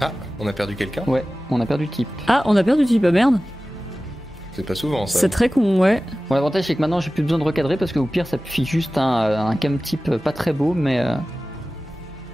Ah, on a perdu quelqu'un. Ouais, on a perdu type. Ah, on a perdu type, ah merde. C'est pas souvent ça. C'est très con, ouais. Bon, l'avantage c'est que maintenant j'ai plus besoin de recadrer parce que au pire ça suffit juste un, un cam type pas très beau mais euh,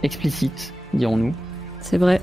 explicite, dirons-nous. C'est vrai.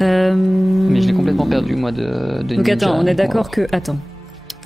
Euh... Mais je l'ai complètement perdu moi de, de Donc ninja, attends, on est d'accord que. Attends.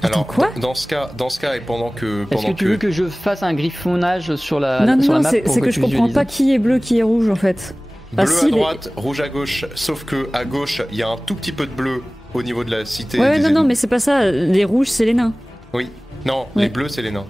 Attends, Alors, quoi dans, ce cas, dans ce cas, et pendant que, Est-ce pendant que tu veux que je fasse un griffonnage sur la, non, sur non, la map c'est pour c'est que, que je tu comprends pas qui est bleu, qui est rouge en fait. Bleu Ah, si, à droite, rouge à gauche, sauf que à gauche, il y a un tout petit peu de bleu au niveau de la cité. Ouais, non, non, mais c'est pas ça. Les rouges, c'est les nains. Oui. Non, Ouais. les bleus, c'est les nains.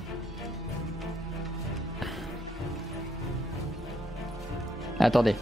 Attendez,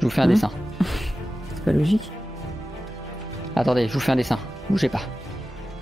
je vous fais un Hmm. dessin. C'est pas logique. Attendez, je vous fais un dessin. Bougez pas.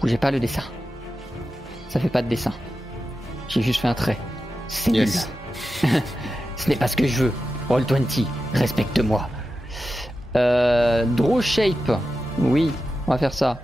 Bougez pas le dessin. Ça fait pas de dessin. J'ai juste fait un trait. C'est Yes. nul. Ce n'est pas ce que je veux. Roll20, respecte-moi. Euh, draw shape. Oui, on va faire ça.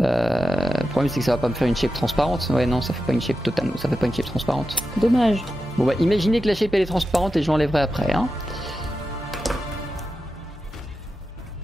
Euh, le problème c'est que ça va pas me faire une shape transparente. Ouais, non, ça fait pas une shape totale. Ça fait pas une shape transparente. Dommage. Bon bah imaginez que la shape elle est transparente et je l'enlèverai après. Hein.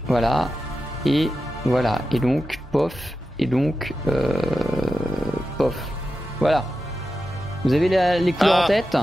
Voilà. Et voilà. Et donc, pof. Et donc, euh, pof. Voilà. Vous avez la- les couleurs Ah. en tête?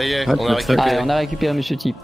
Ça y est, Ouais, on a récupéré. Ah, on a récupéré Monsieur Type.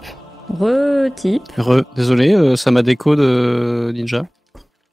Retype. Re, désolé, euh, ça m'a déco de Ninja.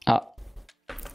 Ah,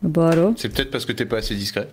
Bah alors? C'est peut-être parce que t'es pas assez discret.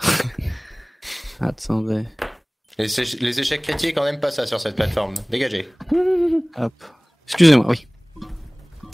Attendez. Les, éche- les échecs critiques, on n'aime pas ça sur cette plateforme. Dégagez. Hop. Excusez-moi, oui.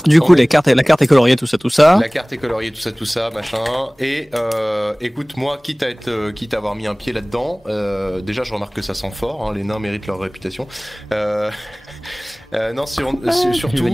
Du coup, les cartes, la carte est coloriée, tout ça, tout ça. La carte est coloriée, tout ça, tout ça, machin. Et euh, écoute, moi, quitte à être, euh, quitte à avoir mis un pied là-dedans, euh, déjà, je remarque que ça sent fort. hein, les nains méritent leur réputation. Euh, non, je surtout,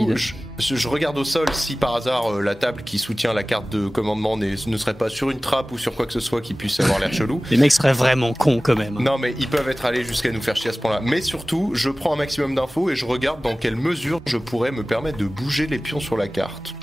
je, je- regarde au sol si par hasard euh, la table qui soutient la carte de commandement ne serait pas sur une trappe ou sur quoi que ce soit qui puisse avoir l'air chelou. Les mecs seraient vraiment cons quand même. Non, mais ils peuvent être allés jusqu'à nous faire chier à ce point-là. Mais surtout, je prends un maximum d'infos et je regarde dans quelle mesure je pourrais me permettre de bouger les pions sur la carte.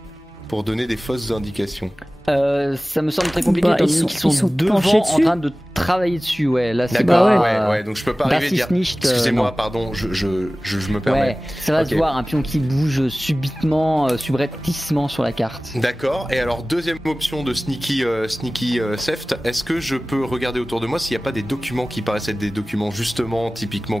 Pour donner des fausses indications. euh, ça me semble très compliqué Bah, étant donné sont- qu'ils sont, sont devant en dessus. train de travailler dessus. Ouais, là c'est pas. ouais, ouais, donc je peux pas arriver dire. Euh, Excusez-moi, non. pardon, je, je, je, je me permets. Ouais, ça va se voir un pion qui bouge subitement, euh, subrepticement sur la carte. D'accord, et alors deuxième option de sneaky, euh, sneaky euh, theft, est-ce que je peux regarder autour de moi s'il n'y a pas des documents qui paraissent être des documents justement typiquement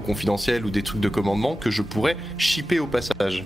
confidentiels ou des trucs de commandement que je pourrais shipper au passage?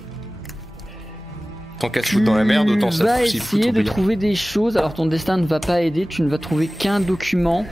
Tant qu'à se foutre dans la merde, autant ça foutre essayer de trouver des choses. Alors ton destin ne va pas aider. Tu ne vas trouver qu'un document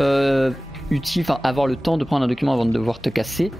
euh, utile. Enfin, avoir le temps de prendre un document avant de devoir te casser.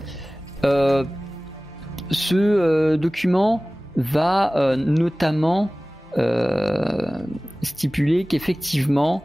Euh, ce euh, document va notamment stipuler qu'effectivement,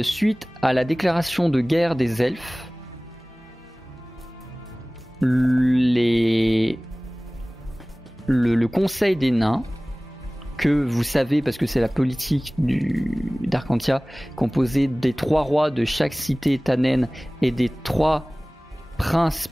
suite à la déclaration de guerre des elfes, les le, Conseil des Nains, que vous savez parce que c'est la politique d'Arcantia, composé des trois rois de chaque cité tanène et des trois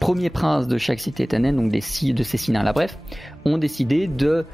premiers princes de chaque cité tanène, donc des de ces six nains là, bref, ont décidé de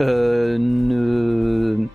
euh, ne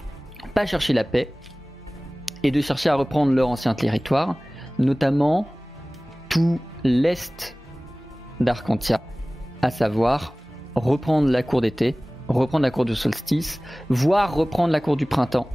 pas chercher la paix et de chercher à reprendre leur ancien territoire, notamment tout l'est d'Arcantia, à savoir reprendre la cour d'été, reprendre la cour de solstice, voire reprendre la cour du printemps,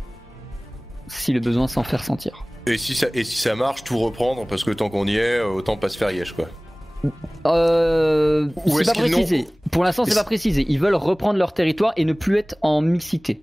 si le besoin s'en faire sentir. Et si, ça, et si ça marche, tout reprendre, parce que tant qu'on y est, autant pas se faire yesh quoi. Euh, c'est est-ce pas précisé. Pour l'instant, c'est pas précisé. Ils veulent reprendre leur territoire et ne plus être en mixité.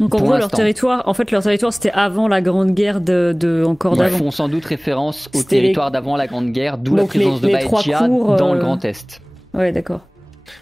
Donc en gros, leur territoire, en fait, leur territoire, c'était avant la Grande Guerre de, de encore Ils d'avant. font sans doute référence au les- territoire d'avant la Grande Guerre, d'où la les- présence de cours, dans le euh, Grand Est. Ouais, d'accord.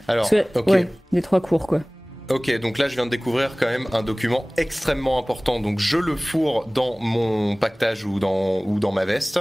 Alors, que- ok. Ouais, les trois cours, quoi. Ok, donc là je viens de découvrir quand même un document extrêmement important. Donc je le fourre dans mon pactage ou dans, ou dans ma veste.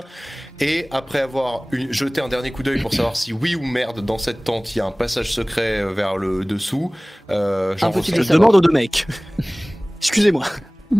Et après avoir jeté un dernier coup d'œil pour savoir si oui ou merde dans cette tente il y a un passage secret euh, vers le dessous, euh, j'en Je de demande aux deux mecs. Excusez-moi.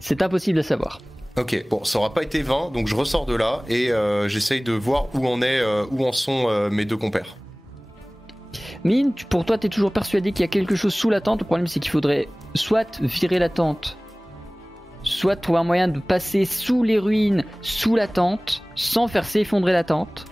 C'est impossible à savoir. Ok, bon, ça aura pas été vain, donc je ressors de là et euh, j'essaye de voir où en est, euh, où en sont euh, mes deux compères. Mine, pour toi, t'es toujours persuadé qu'il y a quelque chose sous la tente. Le problème, c'est qu'il faudrait soit virer la tente, soit trouver un moyen de passer sous les ruines, sous la tente, sans faire s'effondrer la tente.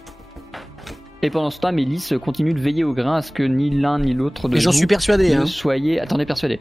Et pendant ce temps, Mélisse continue de veiller au grain à ce que ni l'un ni l'autre de Et j'en vous suis persuadé. Hein. soyez. Attendez, persuadé.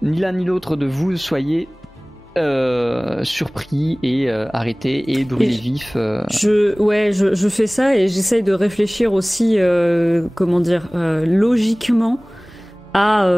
Ni l'un ni l'autre de vous soyez euh, surpris et euh, arrêtés et je- vifs. euh. Je, ouais, je, je fais ça et j'essaye de réfléchir aussi, comment dire, logiquement à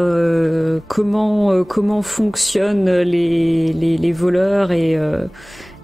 comment comment fonctionnent les, les, les voleurs et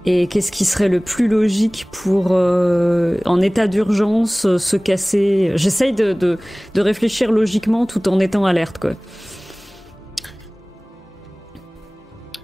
et qu'est-ce qui serait le plus logique pour en état d'urgence se casser. J'essaye de, de de réfléchir logiquement tout en étant alerte quoi.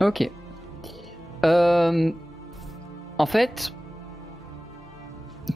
Ok. Euh, en fait,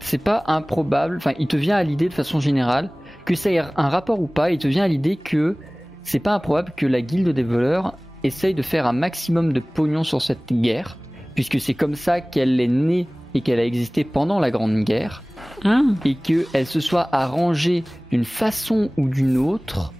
c'est pas improbable. Enfin, il te vient à l'idée de façon générale que ça ait un rapport ou pas. Il te vient à l'idée que c'est pas improbable que la guilde des voleurs essaye de faire un maximum de pognon sur cette guerre, puisque c'est comme ça qu'elle est née et qu'elle a existé pendant la Grande Guerre. Ah, et qu'elle se soit arrangée d'une façon ou d'une autre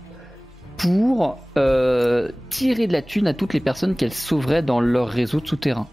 pour euh, tirer de la thune à toutes les personnes qu'elle sauverait dans leur réseau de souterrain.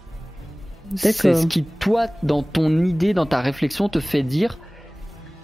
C'est ce qui, toi, dans ton idée, dans ta réflexion, te fait dire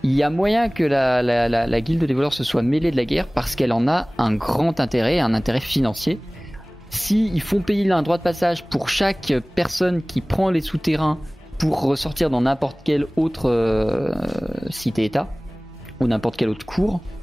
il y a moyen que la, la, la, la guilde des voleurs se soit mêlée de la guerre parce qu'elle en a un grand intérêt, un intérêt financier. Si ils font payer un droit de passage pour chaque personne qui prend les souterrains pour ressortir dans n'importe quelle autre euh, cité-état ou n'importe quelle autre cour, euh,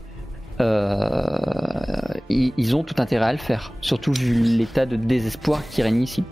ils, ils ont tout intérêt à le faire. Surtout vu l'état de désespoir qui règne ici.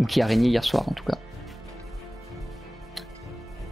Ou qui a régné hier soir en tout cas.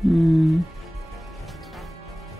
Hmm.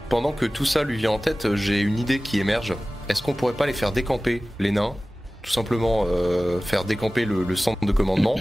Pendant que tout ça lui vient en tête, j'ai une idée qui émerge. Est-ce qu'on pourrait pas les faire décamper, les nains? Tout simplement euh, faire décamper le, le centre de commandement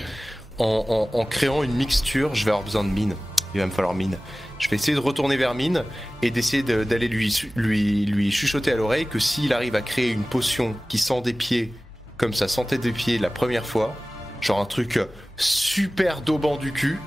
en, en- en créant une mixture. Je vais avoir besoin de mine. Il va me falloir mine. Je vais essayer de retourner vers mine et d'essayer de- d'aller lui, lui, lui chuchoter à l'oreille que s'il arrive à créer une potion qui sent des pieds comme ça sentait des pieds la première fois, genre un truc super daubant du cul,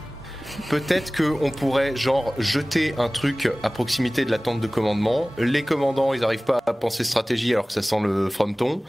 Peut-être qu'on pourrait genre jeter un truc à proximité de la tente de commandement. Les commandants, ils n'arrivent pas à penser stratégie alors que ça sent le fronton.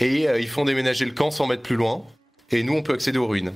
Et euh, ils font déménager le camp sans mettre plus loin. Et nous, on peut accéder aux ruines.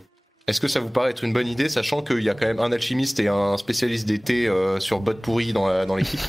Est-ce que ça vous paraît être une bonne idée, sachant qu'il y a quand même un alchimiste et un spécialiste d'été euh, sur bottes pourries dans, dans l'équipe?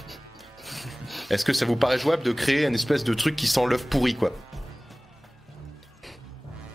Est-ce que ça vous paraît jouable de créer une espèce de truc qui sent l'œuf pourri, quoi?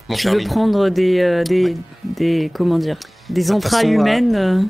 Mon Tu cher veux Mine. prendre des, euh, des, des, comment dire, des toute entrailles façon, humaines euh,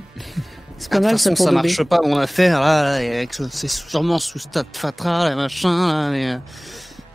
C'est pas De mal toute ça façon, pour ça dober. marche pas mon affaire là, là, et avec ce- c'est sûrement sous stade fatra, les machins là. euh,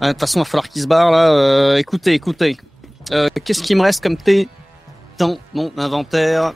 De toute façon, il va falloir qu'il se barre là. Euh, écoutez, écoutez. Euh, Qu'est-ce qui me reste comme thé? Dans mon inventaire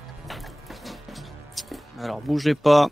Alors, bougez pas.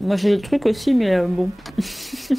Moi j'ai le truc aussi, mais euh, bon.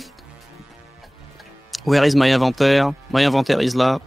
Where is my inventaire? My inventaire is là.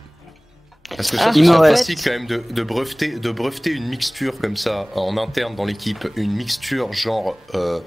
Parce que Ah, ça, il c'est quand même de, de, breveter, de breveter une mixture comme ça en interne dans l'équipe, une mixture genre euh,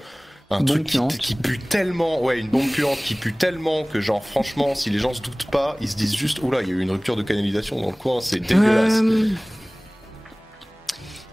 un Bombe truc qui pue tellement, ouais, une bombe puante qui pue tellement que genre franchement, si les gens se doutent pas, ils se disent juste oula, il y a eu une rupture de canalisation dans le coin, c'est dégueulasse. Euh,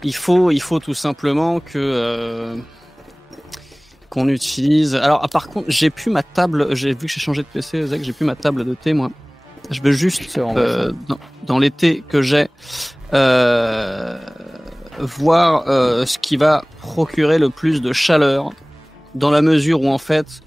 il faut, il faut tout simplement que euh, qu'on utilise. Alors, ah, par contre, j'ai plus ma table. J'ai vu que j'ai changé de PC, Zach, j'ai plus ma table de thé, moi. Je veux juste euh, dans, dans les thés que j'ai euh, voir ce qui va procurer le plus de chaleur, dans la mesure où en fait,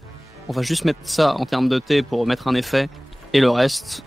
on va juste mettre ça en termes de thé pour mettre un effet, et le reste,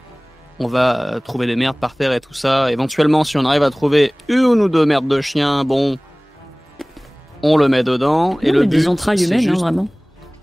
on va euh, trouver des merdes par terre et tout ça. Éventuellement, si on arrive à trouver une ou deux merdes de chien, bon, on le met dedans. Et le but, des entrailles humaines, hein, vraiment.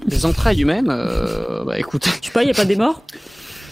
des entrailles humaines. euh, bah écoutez, Tu sais pas, y a pas des morts?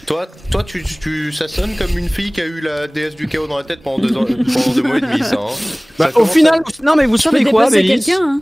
Toi, toi, tu, tu, ça sonne comme une fille qui a eu la déesse du chaos dans la tête pendant deux, ans, pendant deux mois et demi, ça. Hein. bah, Ça au à- final, non mais vous savez quoi, Mélisse quelqu'un, hein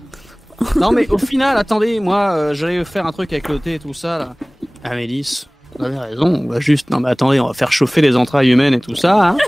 Non mais au final, attendez, moi, euh, j'allais faire un truc avec le thé et tout ça là. Ah Mélisse, vous avez raison, on va juste, non mais attendez, on va faire chauffer les entrailles humaines et tout ça. Hein.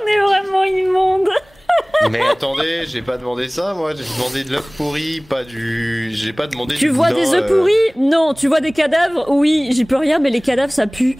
On est vraiment immonde Mais attendez, j'ai pas demandé ça, moi. J'ai demandé de l'œuf pourri, pas du. J'ai pas demandé Tu du vois boudin, des œufs euh, pourris? Non. Tu vois des cadavres? Oui, j'y peux rien, mais les cadavres ça pue.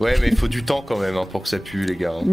Ouais, mais il faut du temps quand même hein, pour que ça pue, les gars. hein.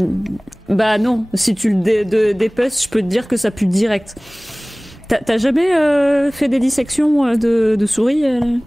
Bah non, si tu le dé- dépeces, je peux te dire que ça pue direct. T'as t'as jamais euh, fait des dissections euh, de, de souris euh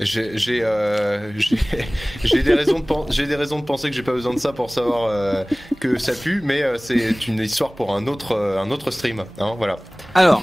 J'ai j'ai, euh, des raisons de des raisons de penser que j'ai pas besoin de ça pour savoir euh, que ça pue, mais euh, c'est une histoire pour un autre euh, un autre stream. Hein, voilà. Alors,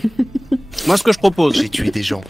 moi ce que je propose, J'ai tué des gens.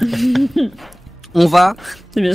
on va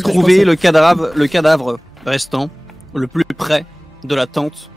trouver le cadavre, le cadavre restant le plus près de la tente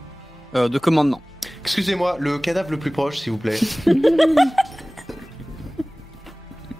euh, de commandement. Excusez-moi, le cadavre le plus proche, s'il vous plaît.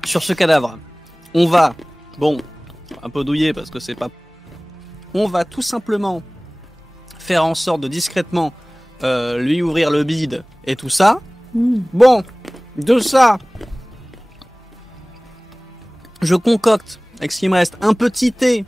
Sur ce cadavre, on va, bon, un peu douiller parce que c'est pas. On va tout simplement faire en sorte de discrètement euh, lui ouvrir le bide et tout ça. Hmm. Bon, de ça, je concocte, avec ce qui me reste, un petit thé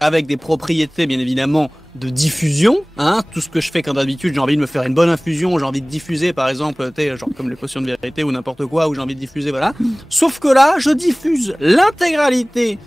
avec des propriétés, bien évidemment, de diffusion. Hein, tout ce que je fais quand d'habitude, j'ai envie de me faire une bonne infusion, j'ai envie de diffuser, par exemple, genre comme les potions de vérité ou n'importe quoi, où j'ai envie de diffuser, voilà. Sauf que là, je diffuse l'intégralité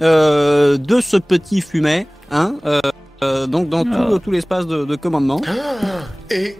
euh, de ce petit fumet, hein, euh, euh, donc dans tout, Ah. tout l'espace de, de commandement. Et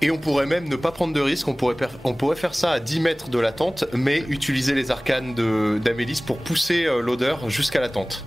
Et on pourrait même ne pas prendre de risque, on pourrait, on pourrait faire ça à 10 mètres de la tente, mais utiliser les arcanes d'Amélis pour pousser l'odeur jusqu'à la tente.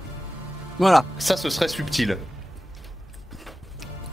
Voilà. Ça, ce serait subtil.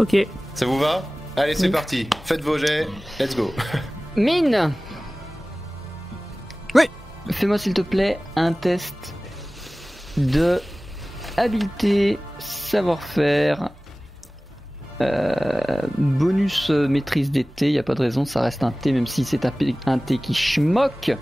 Ok. Ça vous va Allez, c'est Oui. parti. Faites vos jets, let's go. Mine Oui. Fais-moi s'il te plaît un test de habileté, savoir-faire, euh, bonus euh, maîtrise des T, y a pas de raison, ça reste un T même si c'est un, T qui schmock.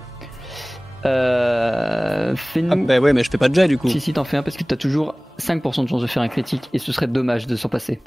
Euh, Fais-nous... Ah, bah ouais, mais je fais pas de jet du coup. Si, si, t'en fais un parce que t'as toujours 5% de chance de faire un critique et ce serait dommage de s'en passer.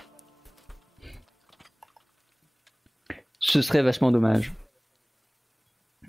Ce serait vachement dommage.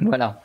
Voilà.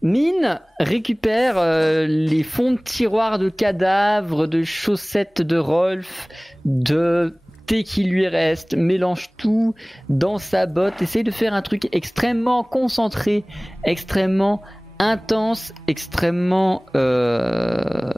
Mine récupère euh, les fonds de tiroirs de cadavres, de chaussettes de Rolf, de thé qui lui reste, mélange tout dans sa botte, essaye de faire un truc extrêmement concentré, extrêmement intense, extrêmement euh,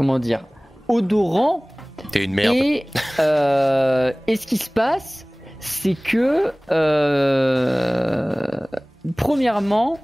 comment dire odorant T'es une merde. et, euh, et ce qui se passe, c'est que, euh, premièrement,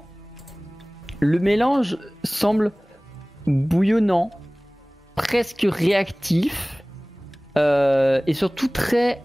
le mélange semble bouillonnant, presque réactif, euh, et surtout très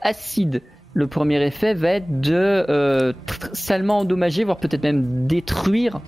acide. Le premier effet va être de salement endommager, voire peut-être même détruire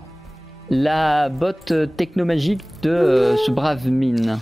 la botte technomagique de euh, ce brave mine.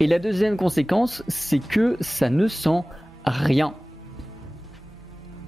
Et la deuxième conséquence, c'est que ça ne sent rien.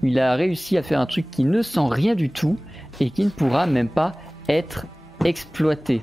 Il a réussi à faire un truc qui ne sent rien du tout et qui ne pourra même pas être exploité.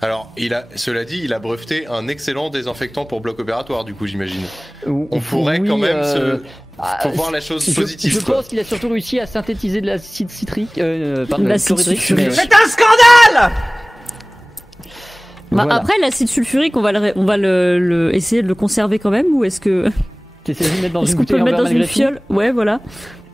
Alors, il a, cela dit, il a breveté un excellent désinfectant pour bloc opératoire, du coup, j'imagine. On pourrait quand même se- ah, Faut voir la chose positive. je pense qu'il a surtout réussi à synthétiser de l'acide citrique, euh, pardon, L'acide chlorhydrique, sulfurique. mais- C'est un scandale Bah, Voilà. Après, l'acide sulfurique, on va, le, ré- on va le, le- essayer de le conserver quand même ou est-ce que T'essaies de le mettre dans est-ce une qu'on peut le mettre dans une fiole Ouais, voilà.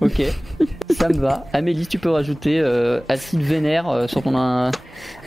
Ok, ça me va. Amélie, tu peux rajouter euh, acide vénère euh, sur ton un-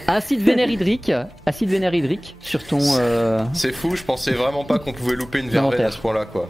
acide vénère hydrique, acide vénère hydrique sur ton. euh, C'est fou, je pensais vraiment pas qu'on pouvait louper une verveine à ce point-là, quoi.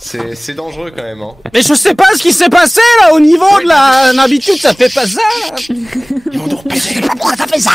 C'est c'est dangereux quand même, hein. Mais je sais pas ce qui s'est passé là au niveau de la l'habitude, ça fait pas ça. Ils vont nous repérer. Pourquoi t'as fait ça?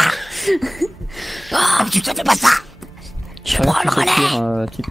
Oh, tu te fais pas ça Je prends le relais euh, type-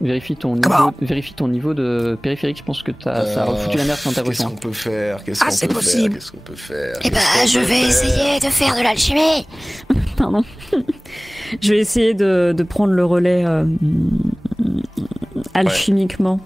Vérifie ton, niveau, vérifie ton niveau de périphérique, je pense que t'as- ça a Euh, foutu la merde sans ta Qu'est-ce qu'on peut faire? Qu'est-ce Ah, qu'on c'est peut possible. faire Qu'est-ce qu'on peut faire? Eh ben, je vais faire? essayer de faire de l'alchimie Pardon. Je vais essayer de, de prendre le relais euh, alchimiquement.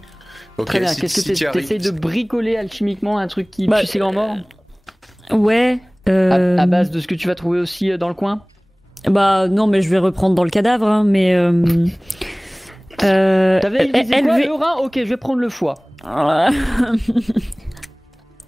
Ok, Très bien, si- qu'est-ce que si tu essayes de bricoler alchimiquement un truc qui Bah, pue ses grands morts Ouais. à, euh, à base de ce que tu vas trouver aussi euh, dans le coin Bah non, mais je vais reprendre dans le cadavre, hein, mais. Euh, euh, T'avais quoi Le rein Ok, je vais prendre le foie.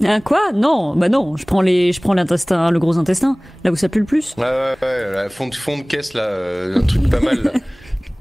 Un quoi? Non, bah non, je prends les, je prends l'intestin, le gros intestin, là où ça pue le plus. Ouais, ouais, ouais, la fond de, fond de caisse là, euh, un truc pas mal là.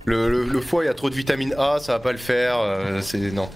Le, le, le foie, il y a trop de vitamine A, ça va pas le faire. euh, c'est non.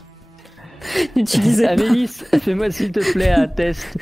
N'utilisez pas. Amélis, fais-moi s'il te plaît un test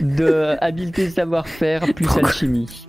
de habileté savoir-faire plus Pourquoi alchimie.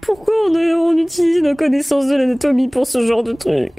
Pourquoi on, on utilise nos connaissances de l'anatomie pour ce genre de truc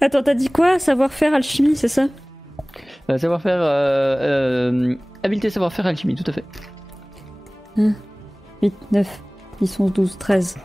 Attends, t'as dit quoi? Savoir-faire alchimie, c'est ça? Euh, savoir-faire, euh, euh, habileté savoir-faire alchimie, tout à fait. 8, 9, 10, 11, 12, 13.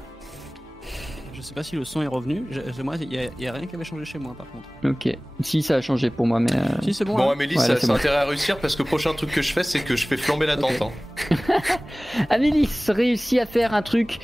Je sais pas si le son est revenu. Je- moi, il y, a- a rien qui avait changé chez moi par contre. Ok. Si, ça a changé pour moi, mais. euh, Si c'est bon. Bon, là Amélie, Ouais, ça c'est bon. intérêt à réussir parce que le prochain truc que je fais, c'est que je fais flamber la tente. hein. Amélis réussit à faire un truc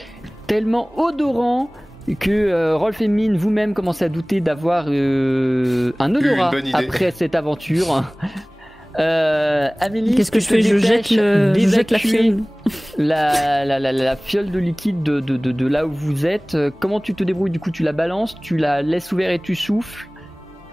tellement odorant que euh, Rolf et Mine vous-même commencez à douter d'avoir euh, un odorat après cette aventure. Euh, Amélie, Qu'est-ce que je fais? Je jette, le, je jette la fiole. la, la, la, la fiole de liquide de, de, de, de là où vous êtes. Comment tu te débrouilles? Du coup, tu la balances, tu la laisses ouverte et tu souffles.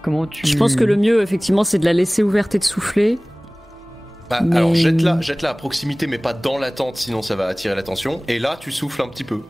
Comment tu Je pense que le mieux, effectivement, c'est de la laisser ouverte et de souffler. Bah, Mais- Alors jette-la, jette-la à proximité, mais pas dans la tente, sinon ça va attirer l'attention. Et là, tu souffles un petit peu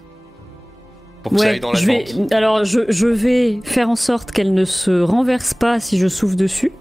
pour que ça aille dans la je vais, tente. alors je, je vais faire en sorte qu'elle ne se renverse pas si je souffle dessus.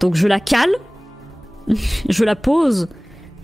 Donc je la cale, je la pose,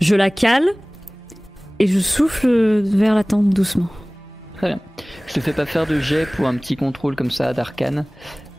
je la cale et je souffle vers la tente doucement. Très bien. Je te fais pas faire de jet pour un petit contrôle comme ça d'arcane.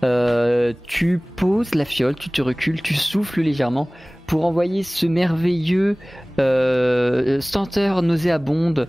Euh, tu poses la fiole, tu te recules, tu souffles légèrement pour envoyer ce merveilleux euh, senteur nauséabonde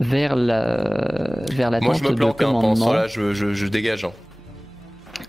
vers la vers la Moi, je tente me de planque hein, pendant ce commandement. temps-là, je, je, je dégage. hein.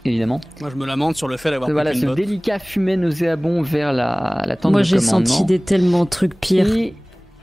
Évidemment. Moi, je me lamente sur le fait d'avoir Voilà, ce délicat fumet nauséabond vers la, la tente Moi de j'ai commandement. senti des tellement trucs pires. Et,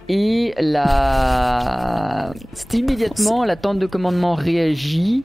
et la... immédiatement, la tente de commandement réagit.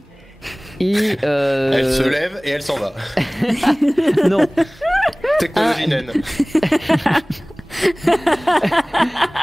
Et euh, Elle se lève et elle s'en va. Non, Technologie naine.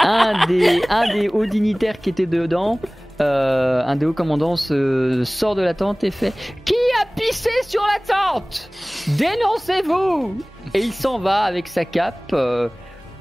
un des, un des hauts dignitaires qui était dedans, euh, un des hauts commandants sort de la tente et fait Qui a pissé sur la tente? Dénoncez-vous Et il s'en va avec sa cape. euh,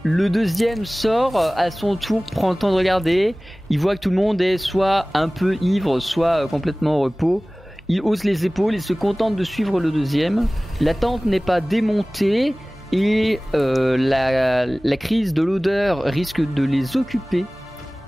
le deuxième sort à son tour, prend le temps de regarder. Il voit que tout le monde est soit un peu ivre, soit euh, complètement au repos. Il hausse les épaules et se contente de suivre le deuxième. La tente n'est pas démontée et la crise de l'odeur risque de les occuper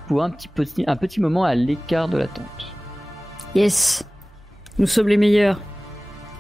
pour un petit, petit, un petit moment à l'écart de la tente. Yes. Nous sommes les meilleurs.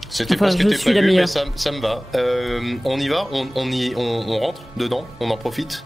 C'était Enfin, pas ce qui je était suis la prévu, mais meilleure. ça, ça me va. Euh, on y va, on, on y, on, on rentre dedans, on en profite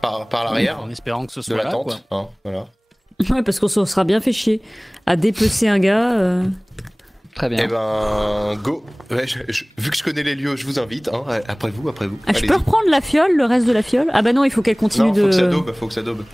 par, par l'arrière En espérant que ce de soit la là, tente. quoi. hein, voilà. Ouais, parce qu'on se sera bien fait chier à dépecer un gars. euh, Très bien. Eh ben, go. Ouais, je- je- vu que je connais les lieux, je vous invite. Hein, après vous, après vous. Ah, je peux reprendre la fiole, le reste de la fiole? Ah bah non, il faut qu'elle continue Non, de. faut que ça daube, faut que ça daube.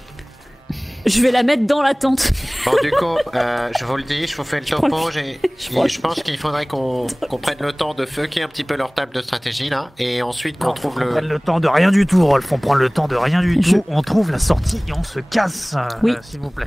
Je vais la mettre dans la tente. Bon, du coup, euh, je vous le dis, je vous fais le Je topo. le- je le- pense qu'il faudrait qu'on prenne le temps de fucker un petit peu leur table de stratégie là, et ensuite qu'on trouve on le. prend le temps de rien du tout, Rolf. On prend le temps de rien du Je- tout. On trouve la sortie et on se casse, euh, Oui. s'il vous plaît.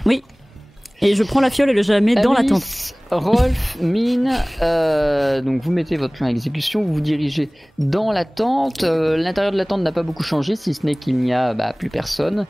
Et je prends la fiole et je la mets dans la tente. Rolf, Mine, euh, donc vous mettez votre plan à exécution, vous vous dirigez dans la tente. Euh, L'intérieur de la tente n'a pas beaucoup changé, si ce n'est qu'il n'y a bah, plus personne.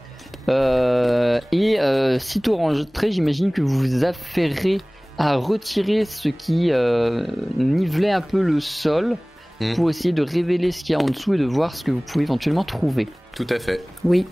Euh, et euh, sitôt rentré, j'imagine que vous vous affairez à retirer ce qui euh, nivelait un peu le sol Mm. pour essayer de révéler ce qu'il y a en dessous et de voir ce que vous pouvez éventuellement trouver. Tout à fait. Oui.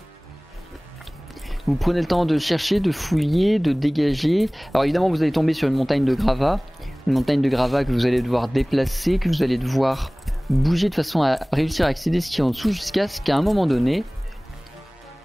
Vous prenez le temps de chercher, de fouiller, de dégager. Alors évidemment, vous allez tomber sur une montagne de gravats. Une montagne de gravats que vous allez devoir déplacer, que vous allez devoir bouger de façon à réussir à accéder à ce qui est en dessous jusqu'à ce qu'à un moment donné,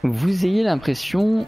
vous ayez l'impression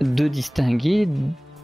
de distinguer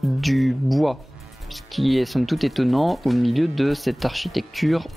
du bois. Ce qui est somme toute étonnant au milieu de cette architecture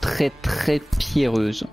très très pierreuse.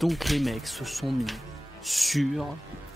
Donc les mecs se sont mis sur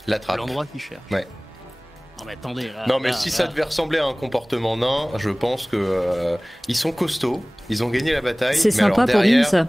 La trappe. l'endroit qu'ils cherchent. Ouais. Non mais attendez. là- Non mais là- si là- ça devait ressembler à un comportement nain, je pense que euh, ils sont costauds, ils ont gagné la bataille. C'est mais alors sympa pour Mine, ça.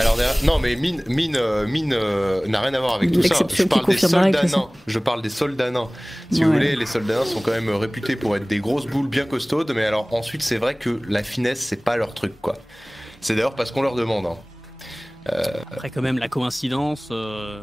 Alors derrière- non mais mine mine euh, mine euh, n'a rien à voir avec tout ça. Je parle des soldats nains. Je parle des soldats nains. Si vous voulez, les soldats nains sont quand même réputés pour être des grosses boules bien costaudes, mais alors ensuite c'est vrai que la finesse c'est pas leur truc quoi. C'est d'ailleurs parce qu'on leur demande. hein. Après quand même la coïncidence. Euh...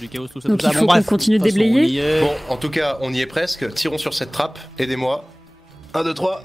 du chaos, tout ça. Donc tout ça. il Bon, faut qu'on continue de déblayer. Bon, en tout cas, on y est presque. Tirons sur cette trappe. Aidez-moi. 1, 2, 3.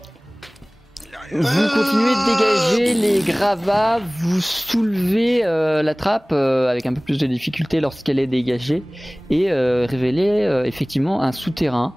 Vous continuez de dégager les gravats, vous soulevez euh, la trappe euh, avec un peu plus de difficulté lorsqu'elle est dégagée et euh, révélez euh, effectivement un souterrain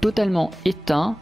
totalement éteint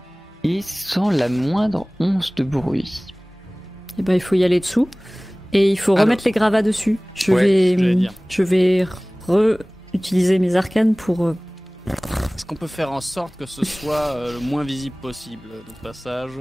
et sans la moindre once de bruit. Et ben il faut y aller dessous. Et il faut Alors- remettre les gravats dessus. Je Ouais, vais, je vais re-utiliser mes arcanes pour. euh, Est-ce qu'on peut faire en sorte que ce soit euh, le moins visible possible notre passage?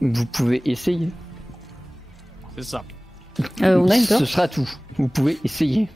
Vous pouvez essayer. C'est ça. euh, on a une Ce torche. sera tout. Vous pouvez essayer.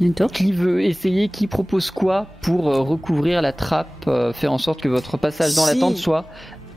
Une torche. Qui veut essayer Qui propose quoi pour euh, recouvrir la trappe, euh, faire en sorte que votre passage dans la tente soit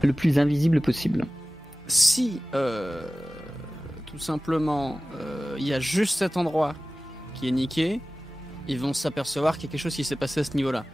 le plus invisible possible? Si euh, tout simplement euh, il y a juste cet endroit qui est niqué, ils vont s'apercevoir qu'il y a quelque chose qui s'est passé à ce niveau-là.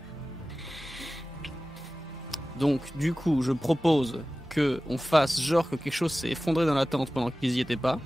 Donc du coup, je propose que on fasse genre que quelque chose s'est effondré dans la tente pendant qu'ils y étaient pas,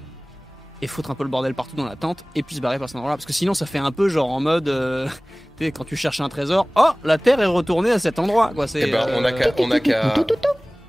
et foutre un peu le bordel partout dans la tente, et puis se barrer par cet endroit-là, parce que sinon ça fait un peu genre en mode, euh, tu sais, quand tu cherches un trésor, oh la terre est retournée à cet endroit, quoi. C'est Eh ben, on a euh, qu'à, on a qu'à,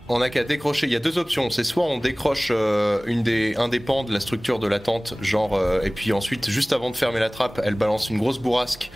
on a qu'à décrocher. Il y a deux options. C'est soit on décroche euh, une des, un des pans de la structure de la tente, genre, euh, et puis ensuite, juste avant de fermer la trappe, elle balance une grosse bourrasque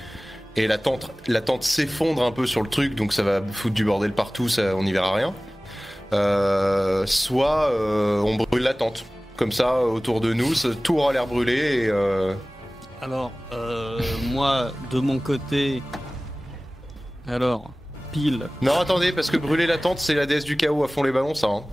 et la tente, la tente s'effondre un peu sur le truc, donc ça va foutre du bordel partout, ça, on n'y verra rien. Euh, soit euh, on brûle la tente. Comme ça, autour de nous, tout aura l'air brûlé et euh, Alors, euh, moi, de mon côté. Alors, pile. Non, attendez, parce que brûler la tente, c'est la déesse du chaos à fond les ballons, ça. hein.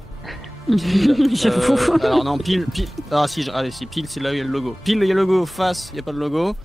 J'avoue. Euh, alors, non, pile. pile ah, si, je- allez, si, pile, c'est là où il y a le logo. Pile, il y a le logo. Face, il n'y a pas de logo.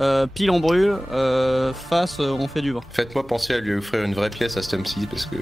Euh, pile, on brûle. Euh, face, on fait du vent. Faites-moi penser à lui offrir une vraie pièce à Stumpsy, parce que.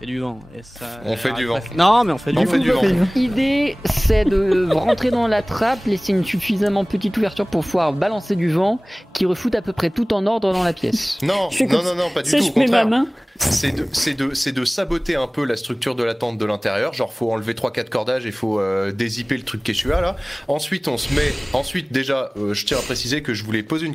On fait du vent. Et ça, On fait du vent. Non, mais on fait On du fait vent. du vent. L'idée, c'est de rentrer dans la trappe, laisser une suffisamment petite ouverture pour pouvoir balancer du vent qui refoute à peu près tout en ordre dans la pièce. Non, non, comme non, non, pas du Ça, tout. je Au mets ma main. c'est de, c'est de, c'est de saboter un peu la structure de la tente de l'intérieur. Genre, faut enlever 3-4 cordages et faut euh, dézipper le truc Quechua là. Ensuite, on se met. Ensuite, déjà, euh, je tiens à préciser que je voulais poser une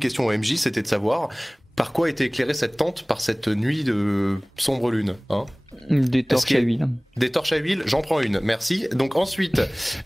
question au MJ, c'était de savoir par quoi était éclairée cette tente par cette nuit de sombre lune. Hein Des torches à huile. Des torches à huile, j'en prends une, merci. Donc ensuite,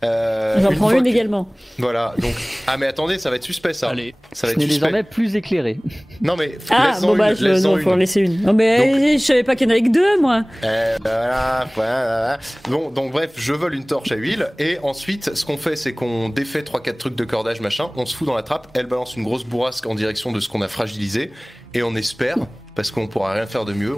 euh, J'en prends une que- également. Voilà. Donc ah mais attendez, ça va être suspect ça. Allez. Ça va Ce être suspect. désormais plus éclairé. Non mais Ah, bon bah, une, je non, faut en laisser une. Non, mais je savais pas qu'il y en avait que deux, moi. Euh, voilà, voilà. Bon, donc bref, je vole une torche à huile et ensuite, ce qu'on fait, c'est qu'on défait 3-4 trucs de cordage, machin, on se fout dans la trappe, elle balance une grosse bourrasque en direction de ce qu'on a fragilisé et on espère, parce qu'on pourra rien faire de mieux,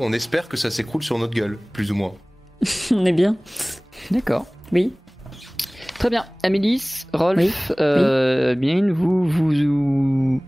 on espère que ça s'écroule sur notre gueule, plus ou moins. On est bien. D'accord. Oui. Très bien. Amélis, Rolf, Oui, euh, bien, vous vous,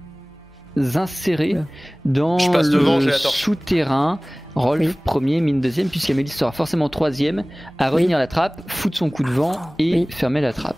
vous insérez dans Je passe le devant, torche. souterrain. Rolf Oui. premier, mine deuxième, puisqu'Amélis sera forcément troisième à revenir la trappe, foutre son coup de vent et Oui. fermer la trappe.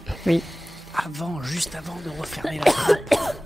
Avant, juste avant de refermer la trappe,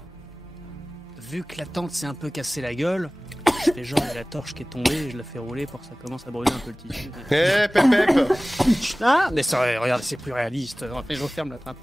vu que la tente s'est un peu cassée la gueule, je fais genre la torche qui est tombée et je la fais rouler pour que ça commence à brûler un peu le tissu. Eh, pep, pep Ah, mais ça, regarde, c'est plus réaliste. Et je referme la trappe.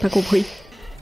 Pas compris.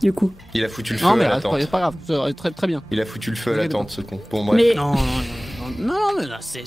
Du coup. Il a foutu le feu Non, mais à la c'est tente. pas, c'est pas grave, très, très bien. Il a foutu le feu à la tente, ce con. Bon, bref. Mais Non, non, non, non, non, mais là, c'est,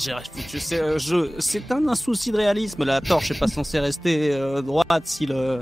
euh, je- c'est un, un souci de réalisme. La torche est pas censée rester euh, droite si le,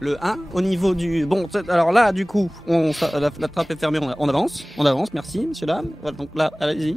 le 1 au niveau du. Bon, alors là, du coup, on, la, la trappe est fermée, on, on avance, on avance, merci, monsieur dame. Voilà, donc là, allez-y.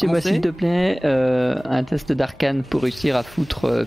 fais-moi avancer. s'il te plaît euh, un test d'arcane pour réussir à foutre euh,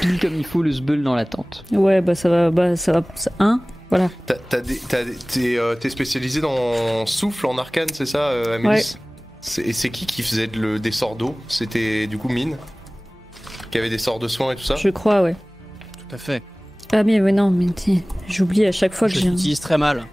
pile comme il faut le sbeul dans la tente. ouais, bah ça va, bah ça va. ça- Un, voilà. T'as- t'as des- t'as des- T'es euh, t'es spécialisé dans souffle en arcane, c'est ça, euh, Amélis C'est- Et c'est qui qui faisait le- des sorts d'eau? C'était du coup Mine Qui avait des sorts de soins et tout ça? Je crois, ouais. Tout à fait. Ah mais ouais, non, mais t'sais, j'oublie à chaque fois que Je j'ai. un- l'utilise très mal.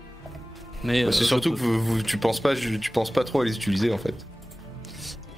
Mais Bah, C'est euh, surtout je que peux. vous, vous- tu penses pas, tu penses pas trop à les utiliser en fait.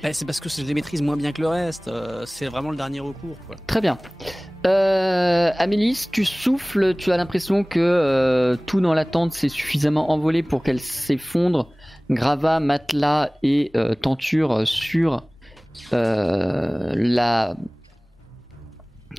Eh, c'est parce que je les maîtrise moins bien que le reste. euh, c'est vraiment le dernier recours. Quoi. Très bien. Euh, Amélis, tu souffles, tu as l'impression que euh, tout dans la tente s'est suffisamment envolé pour qu'elle s'effondre, gravat, matelas et euh, tenture sur euh, la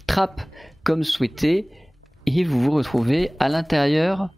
trappe comme souhaité, et vous vous retrouvez à l'intérieur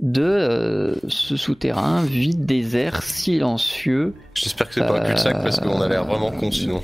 de euh, ce souterrain vide, désert, silencieux. J'espère que c'est pas un cul-de-sac parce qu'on a l'air vraiment con sinon.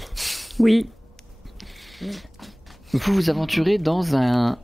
Oui. Vous vous aventurez dans un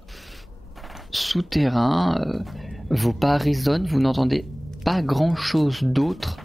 souterrain, euh, vos pas résonnent, vous n'entendez pas grand chose d'autre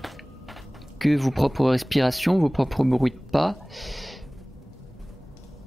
que vos propres respirations, vos propres bruits de pas.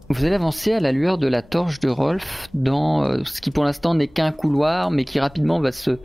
Vous allez avancer à la lueur de la torche de Rolf dans euh, ce qui pour l'instant n'est qu'un couloir, mais qui rapidement va se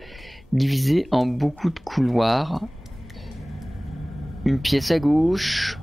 diviser en beaucoup de couloirs. Une pièce à gauche,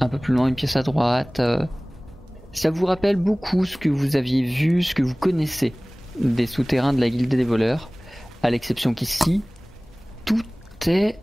un peu plus loin une pièce à droite. euh, ça vous rappelle beaucoup ce que vous aviez vu, ce que vous connaissez des souterrains de la Guilde des voleurs, à l'exception qu'ici, tout est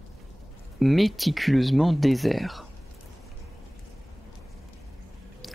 méticuleusement désert.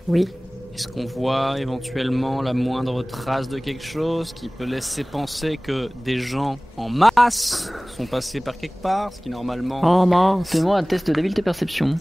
Oui. Est-ce qu'on voit éventuellement la moindre trace de quelque chose qui peut laisser penser que des gens en masse sont passés par quelque part, ce qui normalement Oh mince. Fais-moi un test d'habileté perception.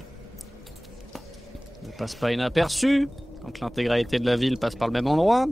ne passe pas inaperçu quand l'intégralité de la ville passe par le même endroit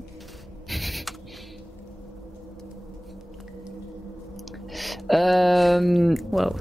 Euh, Waouh.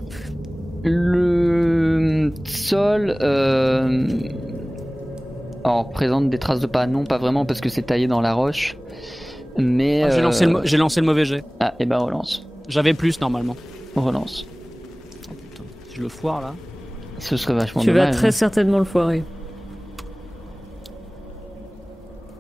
Le sol euh, alors, présente des traces de pas, non pas vraiment parce que c'est taillé dans la roche. Mais Ah, J'ai euh, lancé, le mo- j'ai lancé le mauvais jet. ah et ben relance, J'avais plus normalement. relance. Oh putain, Si je le foire là. Ce serait vachement Tu vas très hein. certainement le foirer.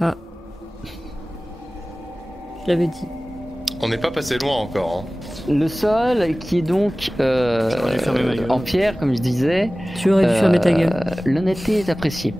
Ah. Je l'avais dit. On n'est pas passé loin encore. Hein. Le sol qui est donc euh, en pierre, comme je disais. Tu aurais dû euh, fermer ta gueule. L'honnêteté est appréciée.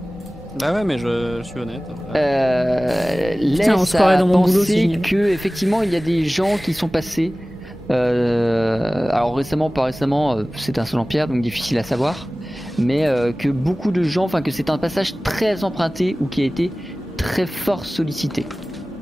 Bah ouais, mais je, je suis honnête. Euh, Putain, on laisse se croirait à dans mon boulot, penser si. que effectivement il y a des gens qui sont passés. euh, alors récemment, pas récemment, c'est un sol en pierre, donc difficile à savoir. Mais euh, que beaucoup de gens, enfin que c'est un passage très emprunté ou qui a été très fort sollicité.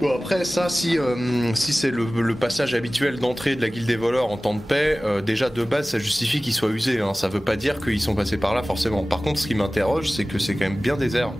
Bon après ça, si, euh, si c'est le, le passage habituel d'entrée de la guilde des voleurs en temps de paix, euh, déjà de base ça justifie qu'ils soient usés. Hein. Ça veut pas dire qu'ils sont passés par là forcément. Par contre, ce qui m'interroge, c'est que c'est quand même bien désert.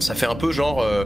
Ça fait un peu genre. euh,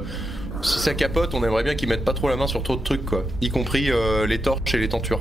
si ça capote, on aimerait bien qu'ils mettent pas trop la main sur trop de trucs quoi. Y compris euh, les torches et les tentures.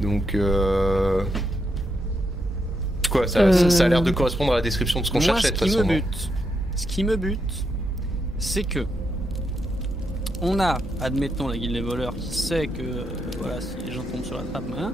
Donc euh... Quoi, ça, ça- ça a l'air de correspondre à la description de ce qu'on cherchait de toute qui façon. me bute, ce qui me bute, c'est que on a, admettons, la guilde des voleurs qui sait que euh, voilà, si les gens tombent sur la trappe, hein,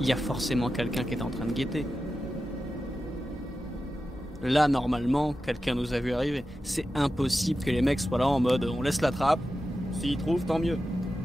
il y a forcément quelqu'un qui est en train de guetter. Là, normalement, quelqu'un nous a vu arriver. C'est impossible que les mecs soient là en mode on laisse la trappe, s'ils trouvent, tant mieux.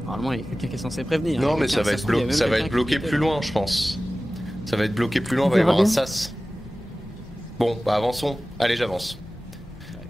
Normalement, il y a quelqu'un qui est censé prévenir. Non, y a mais ça va être, blo- ça va bloqué plus loin, je pense. Ça va être bloqué plus loin, On va y avoir un sas. Bon, bah avançons. Allez, j'avance.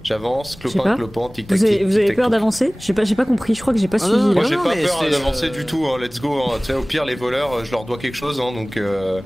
J'avance, clopin, clopin, tic tac Vous avez, tic, vous avez tic, peur d'avancer J'ai pas, j'ai pas compris. Je crois que j'ai pas Ah, suivi. non. Moi Non, j'ai pas peur d'avancer euh, du tout, hein, let's go. hein. Tu sais, au pire, les voleurs, je leur dois quelque chose, hein, donc euh,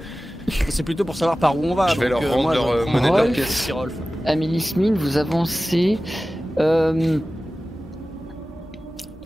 C'est plutôt pour savoir par où on va. Je vais donc, leur euh, rendre moi, leur, euh, monnaie de leur pièce. Amélie Smith, vous avancez. Euh,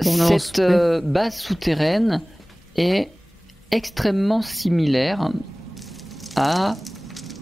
cette euh, base souterraine est extrêmement similaire à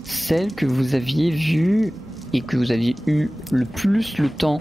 celle que vous aviez vue et que vous aviez eu le plus le temps,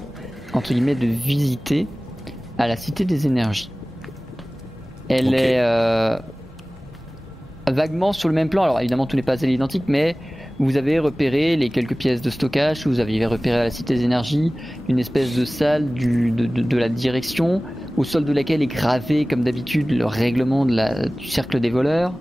entre guillemets, de visiter à la Cité des Énergies. Elle est euh, vaguement sur le même plan. Alors évidemment, tout n'est pas à l'identique, mais vous avez repéré les quelques pièces de stockage vous aviez repéré à la Cité des Énergies, une espèce de salle du, de, de- de la direction, au sol de laquelle est gravé, comme d'habitude, le règlement de la- du cercle des voleurs,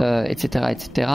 euh, etc., etc.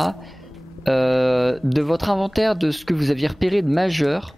Euh, de votre inventaire de ce que vous aviez repéré de majeur,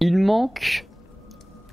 il manque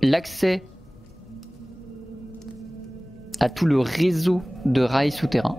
l'accès à tout le réseau de rails souterrains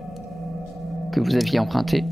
que vous aviez emprunté.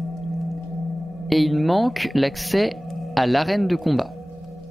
Et il manque l'accès à l'arène de combat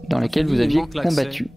dans laquelle vous aviez combattu.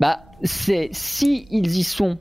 Bah, c'est si ils y sont,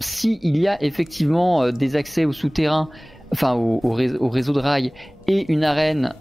si il y a effectivement euh, des accès au souterrain, enfin au, au réseau, au réseau de rails et une arène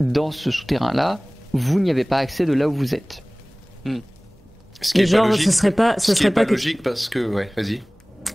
dans ce souterrain-là, vous n'y avez pas accès de là où vous êtes. Ce qui Mais est genre, pas logique. ce serait pas, ce serait pas pas que logique parce que, ouais, vas-y.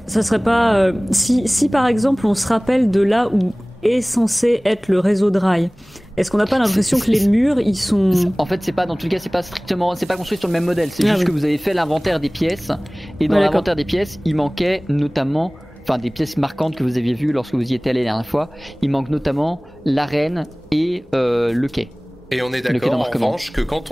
Ça serait pas. euh, si, si par exemple on se rappelle de là où est censé être le réseau de rails, est-ce qu'on n'a pas l'impression que les murs ils sont. En fait, c'est pas dans tous les cas, c'est pas strictement, c'est pas construit sur le même modèle. C'est Ah juste oui. que vous avez fait l'inventaire des pièces et dans Ouais, l'inventaire des pièces, il manquait notamment, enfin des pièces marquantes que vous aviez vues lorsque vous y étiez allé la dernière fois. Il manque notamment l'arène et euh, le quai. Et on est d'accord en revanche que quand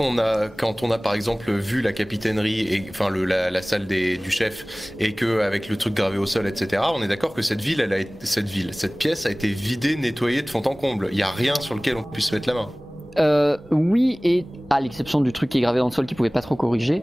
on a quand on a par exemple vu la capitainerie et enfin le, la, la salle des, du chef et que avec le truc gravé au sol etc on est d'accord que cette ville elle a cette ville cette pièce a été vidée nettoyée de fond en comble il y a rien sur lequel on puisse mettre la main Euh, oui, et à l'exception du truc qui est gravé dans le sol qui pouvait pas trop corriger.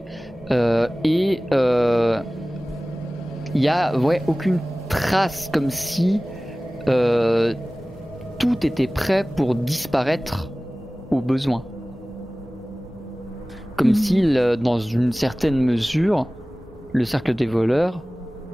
Euh, et euh, il y a ouais aucune trace comme si euh, tout était prêt pour disparaître au besoin. Comme Mhm. si, le- dans une certaine mesure, le cercle des voleurs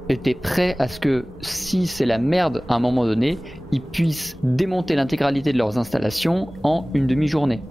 était prêt à ce que, si c'est la merde à un moment donné, ils puissent démonter l'intégralité de leurs installations en une demi-journée.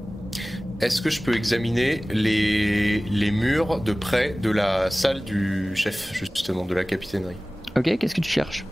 est-ce que je peux examiner les les murs de près de la salle du chef justement de la capitainerie? Ok, qu'est-ce que tu cherches?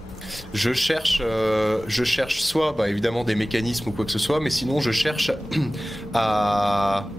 Je cherche, euh, je cherche soit bah, évidemment des mécanismes ou quoi que ce soit, mais sinon je cherche à.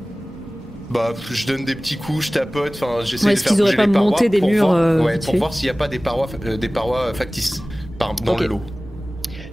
Bah, je donne des petits coups, je tapote, enfin j'essaie Ouais, de est-ce faire qu'ils auraient bouger pas les parois monté des pour murs, voir, euh, ouais, pour voir s'il n'y a pas des parois, euh, des parois factices par, dans Ok. le lot.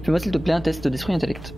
Fais-moi s'il te plaît un test d'esprit intellect.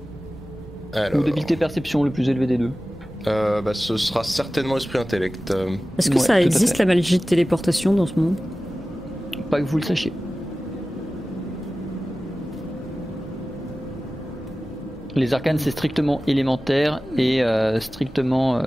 Alors, Ou d'habileté perception, le plus élevé des deux. euh, bah, ce sera certainement esprit intellect. Est-ce que Ouais, ça existe la magie de téléportation dans ce monde? Pas que vous le sachiez. Les arcanes, c'est strictement élémentaire et euh, strictement euh,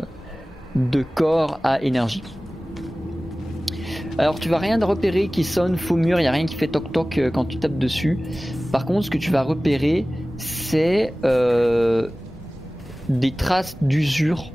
de corps à énergie. Alors, tu vas rien repérer qui sonne faux mur, il n'y a rien qui fait toc-toc euh, quand tu tapes dessus. Par contre, ce que tu vas repérer, c'est des traces d'usure,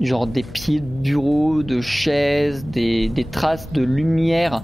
genre des pieds de bureau, de chaises, des traces de lumière,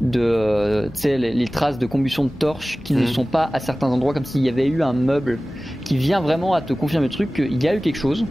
de, euh, les, les traces de combustion de torches qui ne Mhm. sont pas à certains endroits, comme s'il y avait eu un meuble qui vient vraiment à te confirmer le truc qu'il y a eu quelque chose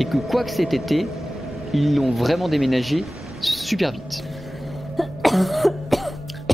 et que quoi que cet été, ils l'ont vraiment déménagé super vite.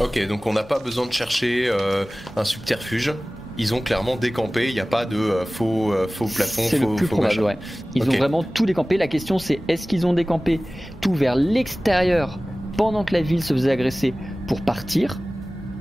Ok, donc on n'a pas besoin de chercher euh, un subterfuge. Ils ont clairement décampé, il n'y a pas de euh, faux, euh, faux plafond, C'est faux, le plus faux probable, machin. ouais. Ils ont vraiment tout décampé. La question c'est est-ce qu'ils ont décampé tout vers l'extérieur pendant que la ville se faisait agresser pour partir,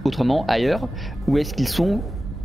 autrement ailleurs, ou est-ce qu'ils sont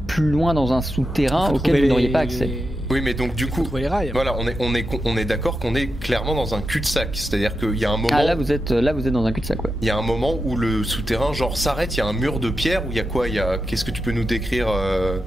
plus loin dans un souterrain auquel vous n'auriez les- pas accès? Oui, mais donc du coup, trouver les rails. voilà, on est, on est, on est d'accord qu'on est clairement dans un cul-de-sac. C'est-à-dire qu'il y a un moment, Ah là vous êtes là vous êtes dans un cul-de-sac ouais. il y a un moment où le souterrain genre s'arrête, il y a un mur de pierre, où il y a quoi? Il y a, qu'est-ce que tu peux nous décrire euh,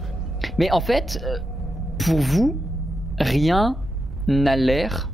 Mais en fait, euh, pour vous, rien n'a l'air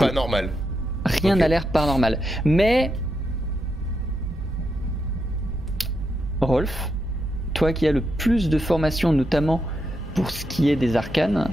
pas normal Rien Ok. n'a l'air paranormal. Mais. Rolf, toi qui as le plus de formation, notamment pour ce qui est des arcanes,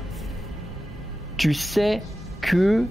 tu sais que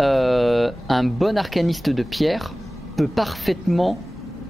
euh, un bon arcaniste de pierre peut parfaitement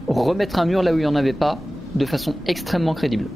remettre un mur là où il n'y en avait pas de façon extrêmement crédible.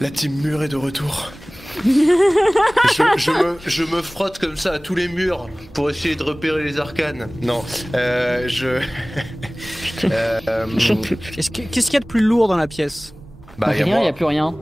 La team mur est de retour. Je, je me, je me frotte comme ça à tous les murs pour essayer de repérer les arcanes. Non, euh, je. Euh, Qu'est-ce que- qu'est-ce qu'il y a de plus lourd dans la pièce bah, y a rien, il n'y a plus rien.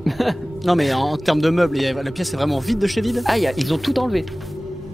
Non, mais en, termes de meubles, a- la pièce est vraiment vide de chez vide Ah, il y a- ils ont tout enlevé.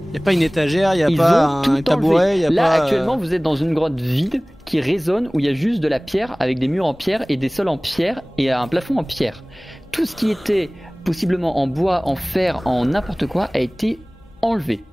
Il n'y a pas une étagère, il n'y a Ils pas un tout tabouret, a Là, pas. euh, actuellement, vous êtes dans une grotte vide qui résonne où il y a juste de la pierre avec des murs en pierre et des sols en pierre et un plafond en pierre. Tout ce qui était possiblement en bois, en fer, en n'importe quoi a été enlevé.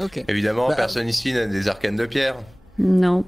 Ok. Évidemment, Bah, personne ici n'a des arcanes de pierre. Non.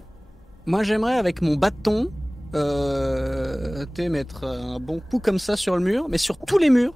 Moi, j'aimerais avec mon bâton, euh, t'es mettre un bon coup comme ça sur le mur, mais sur tous les murs.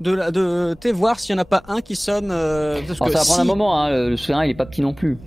De, la- de t'es voir s'il n'y en a pas un qui sonne. euh, parce Alors, que ça va prendre si- un moment, hein, le souterrain il est pas petit non plus.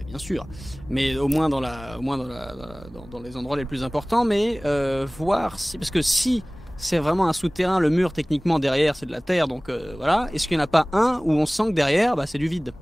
Eh Bien sûr, mais au moins dans la, au moins dans, la- dans la- dans- dans les endroits les plus importants, mais euh, voir si, parce que si c'est vraiment un souterrain, le mur techniquement derrière c'est de la terre, donc euh, voilà. Est-ce qu'il n'y en a pas un où on sent que derrière, bah, c'est du vide?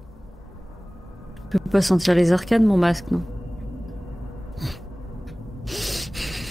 Je peux pas sentir les arcades, mon masque, non?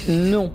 Non.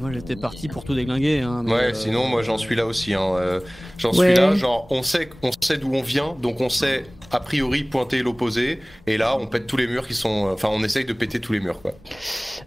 Moi j'étais parti pour tout déglinguer. Hein, mais, Ouais, euh, sinon, moi j'en suis là aussi. Hein. euh, j'en Ouais. suis là, genre, on sait, on sait d'où on vient, donc on sait a priori pointer l'opposé, et là on pète tous les murs qui sont. Enfin, on essaye de péter tous les murs, quoi.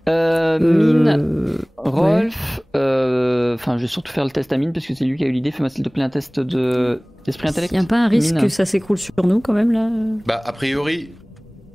Euh, Mine, Euh, Rolf, euh, enfin je vais surtout faire le test à Mine parce que c'est lui qui a eu l'idée. Fais-moi s'il te plaît un test de d'esprit intellect. Y a pas un risque Mine. que ça s'écroule sur nous quand même là? Bah, a priori,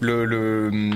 le. le...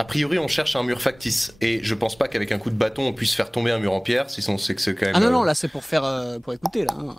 A priori, on cherche un mur factice, et je pense pas qu'avec un coup de bâton on puisse faire tomber un mur en pierre, si on sait que c'est quand même. Ah non non euh, là c'est pour faire, euh, pour écouter là. hein.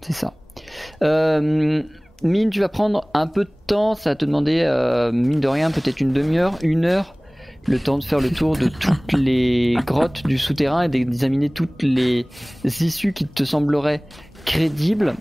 C'est ça. Euh, mine, tu vas prendre un peu de temps. Ça va te demander, euh, mine de rien, peut-être une demi-heure, une heure, le temps de faire le tour de toutes les grottes du souterrain et d'examiner toutes les issues qui te sembleraient crédibles.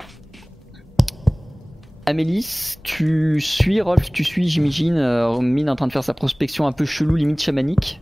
Amélis, tu suis, Rolf, tu suis, j'imagine, euh, Mine en train de faire sa prospection un peu chelou, limite chamanique.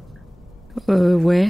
Euh, ouais.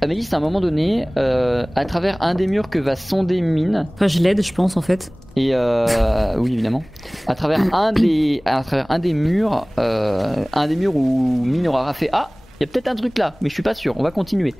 Amélis, à un moment donné, euh, à travers un des murs que va sonder Mine, Enfin, je l'aide, je pense, en fait. Et euh, oui, évidemment. À travers un des, à travers un des murs, euh, un des murs où Mine aura fait Ah, il y a peut-être un truc là, mais je suis pas sûr. On va continuer.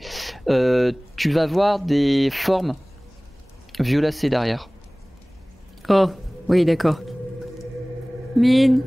Euh, tu vas voir des formes violacées derrière. Oh, oui, d'accord. Mine,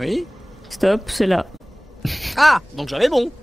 Oui? stop, c'est là. Ah donc j'avais bon.